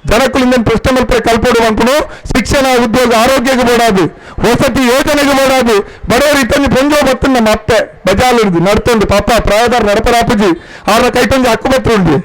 ಜನಕ್ಕಳಿಂದ ಪ್ರಶ್ನೆ ಮಲ್ಪರೆ ಕಲ್ಪೋಡು ಅನ್ಕೊಂಡು ಶಿಕ್ಷಣ ಉದ್ಯೋಗ ಆರೋಗ್ಯಕ್ಕೆ ಬೋಡಾದು ವಸತಿ ಯೋಜನೆಗೆ ಬೋಡಾದು ಬಡವರು ಇತ್ತಂದು ಪೊಂಜೋ ಬತ್ತು ನಮ್ಮ ಅತ್ತೆ ಬಜಾಲ್ ಹಿಡಿದು ನಡ್ತೊಂದು ಪಾಪ ಪ್ರಾಯದಾರ ನಡಪರಾಪಜಿ ಅವ್ರ ಕೈತೊಂದು ಹಕ್ಕುಪತ್ರ ಉಂಡು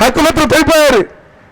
ಹಕ್ಕುಪತ್ರ ತೈಪಾರು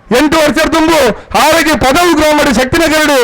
ಎಂಟು ವರ್ಷ ತುಂಬು ಆರೋಗ್ಯ ಪದವಿ ಗ್ರಾಮಡಿ ಶಕ್ತಿನಗರಡು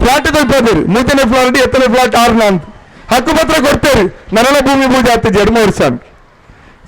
ಫ್ಲಾಟ್ ತೈಪಾದರು ಮೂತನೇ ಫ್ಲಾಟ್ ಎತ್ತನೇ ಫ್ಲಾಟ್ ಆರ್ನ ಅಂತ ಹಕ್ಕುಪತ್ರ ಕೊಡ್ತೇವೆ ನರಳ ಭೂಮಿ ಪೂಜೆ ಆಗ್ತದೆ ಎರಡು ವರ್ಷ ಅಂತ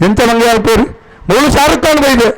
ಎಂತ ಮಂಗೆ ಆಗ್ತೇರಿ ಮೂರು ಶಾರುಖ್ ಖಾನ್ ಬೈದೆ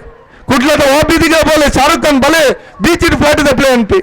ಕುಟ್ಲದ ಓಬಿದಿಗೆ ಬೋಲೆ ಶಾರುಖ್ ಖಾನ್ ಬಲೆ beach it flat the play ಅಂತಿ.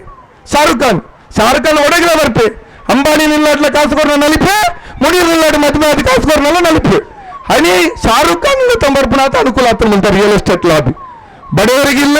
ಶಾರುಖ್ ಖಾನ್ ಶಾರುಖ್ ಖಾನ್ ಒಡಗಿಲ್ಲ ಬರ್ತಿ ಅಂಬಾನಿ ನಿಲ್ಲಾಟ್ಲ ಕಾಸುಗೋರ್ನ ನಲಿಪೆ ಮುಡಿಯರ್ ನಿಲ್ಲಾಟ್ ಮದುವೆ ಅದು ಕಾಸುಗೋರ್ನೆಲ್ಲ ನಲಿಪೆ. ಹಣಿ ಶಾರುಖ್ ಖಾನ್ ಇಲ್ಲ ತಂಬರ್ಪಣ ಅಂತ ಅನುಕೂಲ ಆತ ಅಂತ ರಿಯಲ್ ಎಸ್ಟೇಟ್ ಲಾಬಿ ಬಡವರಿಗೆ ಇಲ್ಲ,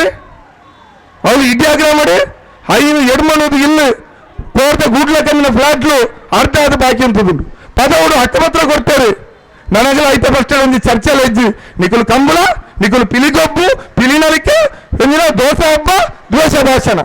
ಅವ್ರು ಇಡ್ಯಾಗ್ರ ಮಾಡಿ, ಹೈನು ಎಡ್ಮನೋದು ಇಲ್ಲ ಕೋರ್ತ ಗುಡ್ಲ ಕಣ್ಣಿನ ಫ್ಲಾಟ್ಲು ಅರ್ಥ ಆದ ಬಾಕಿ ಅಂತದ್ದು ಪದ ಅವರು ಹತ್ತು ಪತ್ರ ಕೊಡ್ತಾರೆ. ನನಗೆಲ್ಲ ಐತ ಪಸ್ಟ್ ಒಂದು ಚರ್ಚೆಲ್ಲ ಇದ್ದು ನಿಖಿಲ್ ಕಂಬಳ ನಿಕುಲು ಪಿಲಿಗೊಬ್ಬು ಪಿಲಿನಲಿಕೆ ಎಂದಿನ ದೋಸೆ ಹಬ್ಬ ದ್ವೇಷ ಭಾಷಣ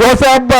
ದೋಸೆ ಹಬ್ಬ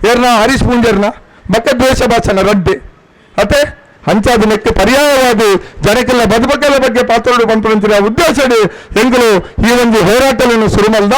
ಏರ್ನ ಹರೀಶ್ ಪೂಂಜರ್ನ ಬಕ್ಕ ದ್ವೇಷ ಭಾಷಣ ರಡ್ಡೆ ಅತೆ ಹಂಚಾದ ದಿನಕ್ಕೆ ಪರ್ಯಾಯವಾಗಿ ಜನಕ್ಕೆಲ್ಲ ಬದುಕಲ ಬಗ್ಗೆ ಪಾತ್ರೋಡು ಪಂಪುಂಚಿನ ಉದ್ದೇಶ ಎಂಗಳು ಈ ಒಂದು ಹೋರಾಟವನ್ನು ಸುರುಮಲ್ದ.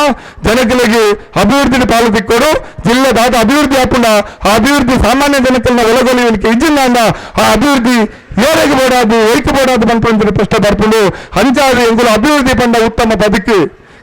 ಜನಗಳಿಗೆ ಅಭಿವೃದ್ಧಿ ಪಾಲು ತಿಕ್ಕೋಡು ಜಿಲ್ಲೆ ದಾಟ ಅಭಿವೃದ್ಧಿ ಹಾಪುಂಡ ಆ ಅಭಿವೃದ್ಧಿ ಸಾಮಾನ್ಯ ಜನಕ್ಕೆಲ್ಲ ಒಳಗೊಳ್ಳುವಿಕೆ ಅಂದ ಆ ಅಭಿವೃದ್ಧಿ ಏರೆಗೆ ಬೋಡಾದು ಏಕೆ ಬೋಡಾದು ಪಂಪುಂಚಿನ ಪ್ರಶ್ನೆ ಬರ್ಪುಂಡು ಅಂಚಾದ ಎಂಗಳು ಅಭಿವೃದ್ಧಿ ಪಂಡ ಉತ್ತಮ ಬದುಕು.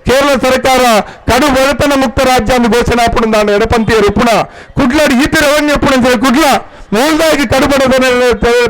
ಕೇರಳ ಸರ್ಕಾರ ಕಡು ಬಡತನ ಮುಕ್ತ ರಾಜ್ಯ ಘೋಷಣೆ ಹಾಪುಣ ನಾನು ಎಡಪಂಥೀಯರು ಪುಣ ಕುಡ್ಲಾಡಿ ಈತ ರೆವೆನ್ಯೂ ಪುಣ ಮೂಲ್ದಾಗಿ ಕಡುಬಡ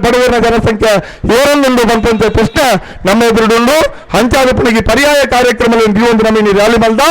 ಬಡವರ ಜನಸಂಖ್ಯೆ ಏರನ್ನೆಂದು ಬಂತಂತೆ ಪ್ರಶ್ನೆ. ನಮ್ಮ ಎದುರುಡು ಹಂಚಾದಪ್ಪನಿಗೆ ಪರ್ಯಾಯ ಕಾರ್ಯಕ್ರಮದಲ್ಲಿ ಒಂದು ನಮಗೆ ರ್ಯಾಲಿ ಮಲ್ದ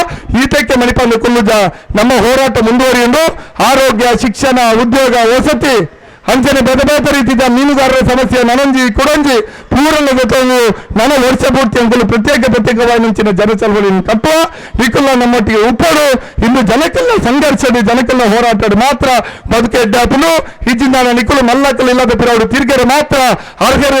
ಈತಕ್ಕೆ ಮಣಿಪಂದು ಕುಲ್ಲುಜ ನಮ್ಮ ಹೋರಾಟ ಮುಂದುವರಿಯಲು ಆರೋಗ್ಯ, ಶಿಕ್ಷಣ, ಉದ್ಯೋಗ, ವಸತಿ ಅಂಚನೆ ಬೇರೆ ರೀತಿಯ ಮೀನುಗಾರರ ಸಮಸ್ಯೆ ನನಂಜಿ ಕೊಡಂಜಿ ಪೂರಣ ಜೊತೆಯು ನನ ವರ್ಷ ಪೂರ್ತಿ ಅಂತಲೂ ಪ್ರತ್ಯೇಕ ಪ್ರತ್ಯೇಕವಾಗಿ ನಿಂಚಿನ ಜನ ಚಳವಳಿಯನ್ನು ಕಟ್ಟುವ ನಿಕುಲ್ಲ ನಮ್ಮೊಟ್ಟಿಗೆ ಉಪ್ಪಡು ಇನ್ನು ಜನಕ್ಕೆಲ್ಲ ಸಂಘರ್ಷದಿ ಜನಕ್ಕೆಲ್ಲ ಹೋರಾಟ ಮಾತ್ರ. ಬದುಕೆ ಎಡ್ಡಾಪನು ಇಜ್ಜಿಂದ ನಿಕುಲು ಮಲ್ಲಕ್ಕಲು ಇಲ್ಲದ ಪಿರವರು ತಿರ್ಗೆರೆ ಮಾತ್ರ. ಅರ್ಹರು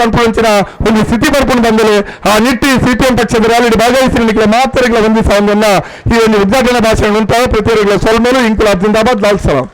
ಬಂಪುಂಚಿನ ಒಂದು ಸ್ಥಿತಿ ಬರ್ಕೊಂಡು ಬಂದರೆ ಆ ನಿಟ್ಟಿ ಸಿಪಿಎಂ ಪಕ್ಷದ ರ್ಯಾಲಿ ಭಾಗವಹಿಸಿ ನಿಖಿಲ ಮಾತ್ರ ಹೊಂದಿಸ ಒಂದನ್ನ ಈ ಒಂದು ಉದ್ಘಾಟನಾ ಭಾಷಣ ಉಂಟಾಗ ಪ್ರತಿಯೊಬ್ಬರ ಸೋಲ್ಮೇಲೆ ಇಂಕುಲ ಜಿಂದಾಬಾದ್ ಲಾಲ್ ಸಲಾಂ.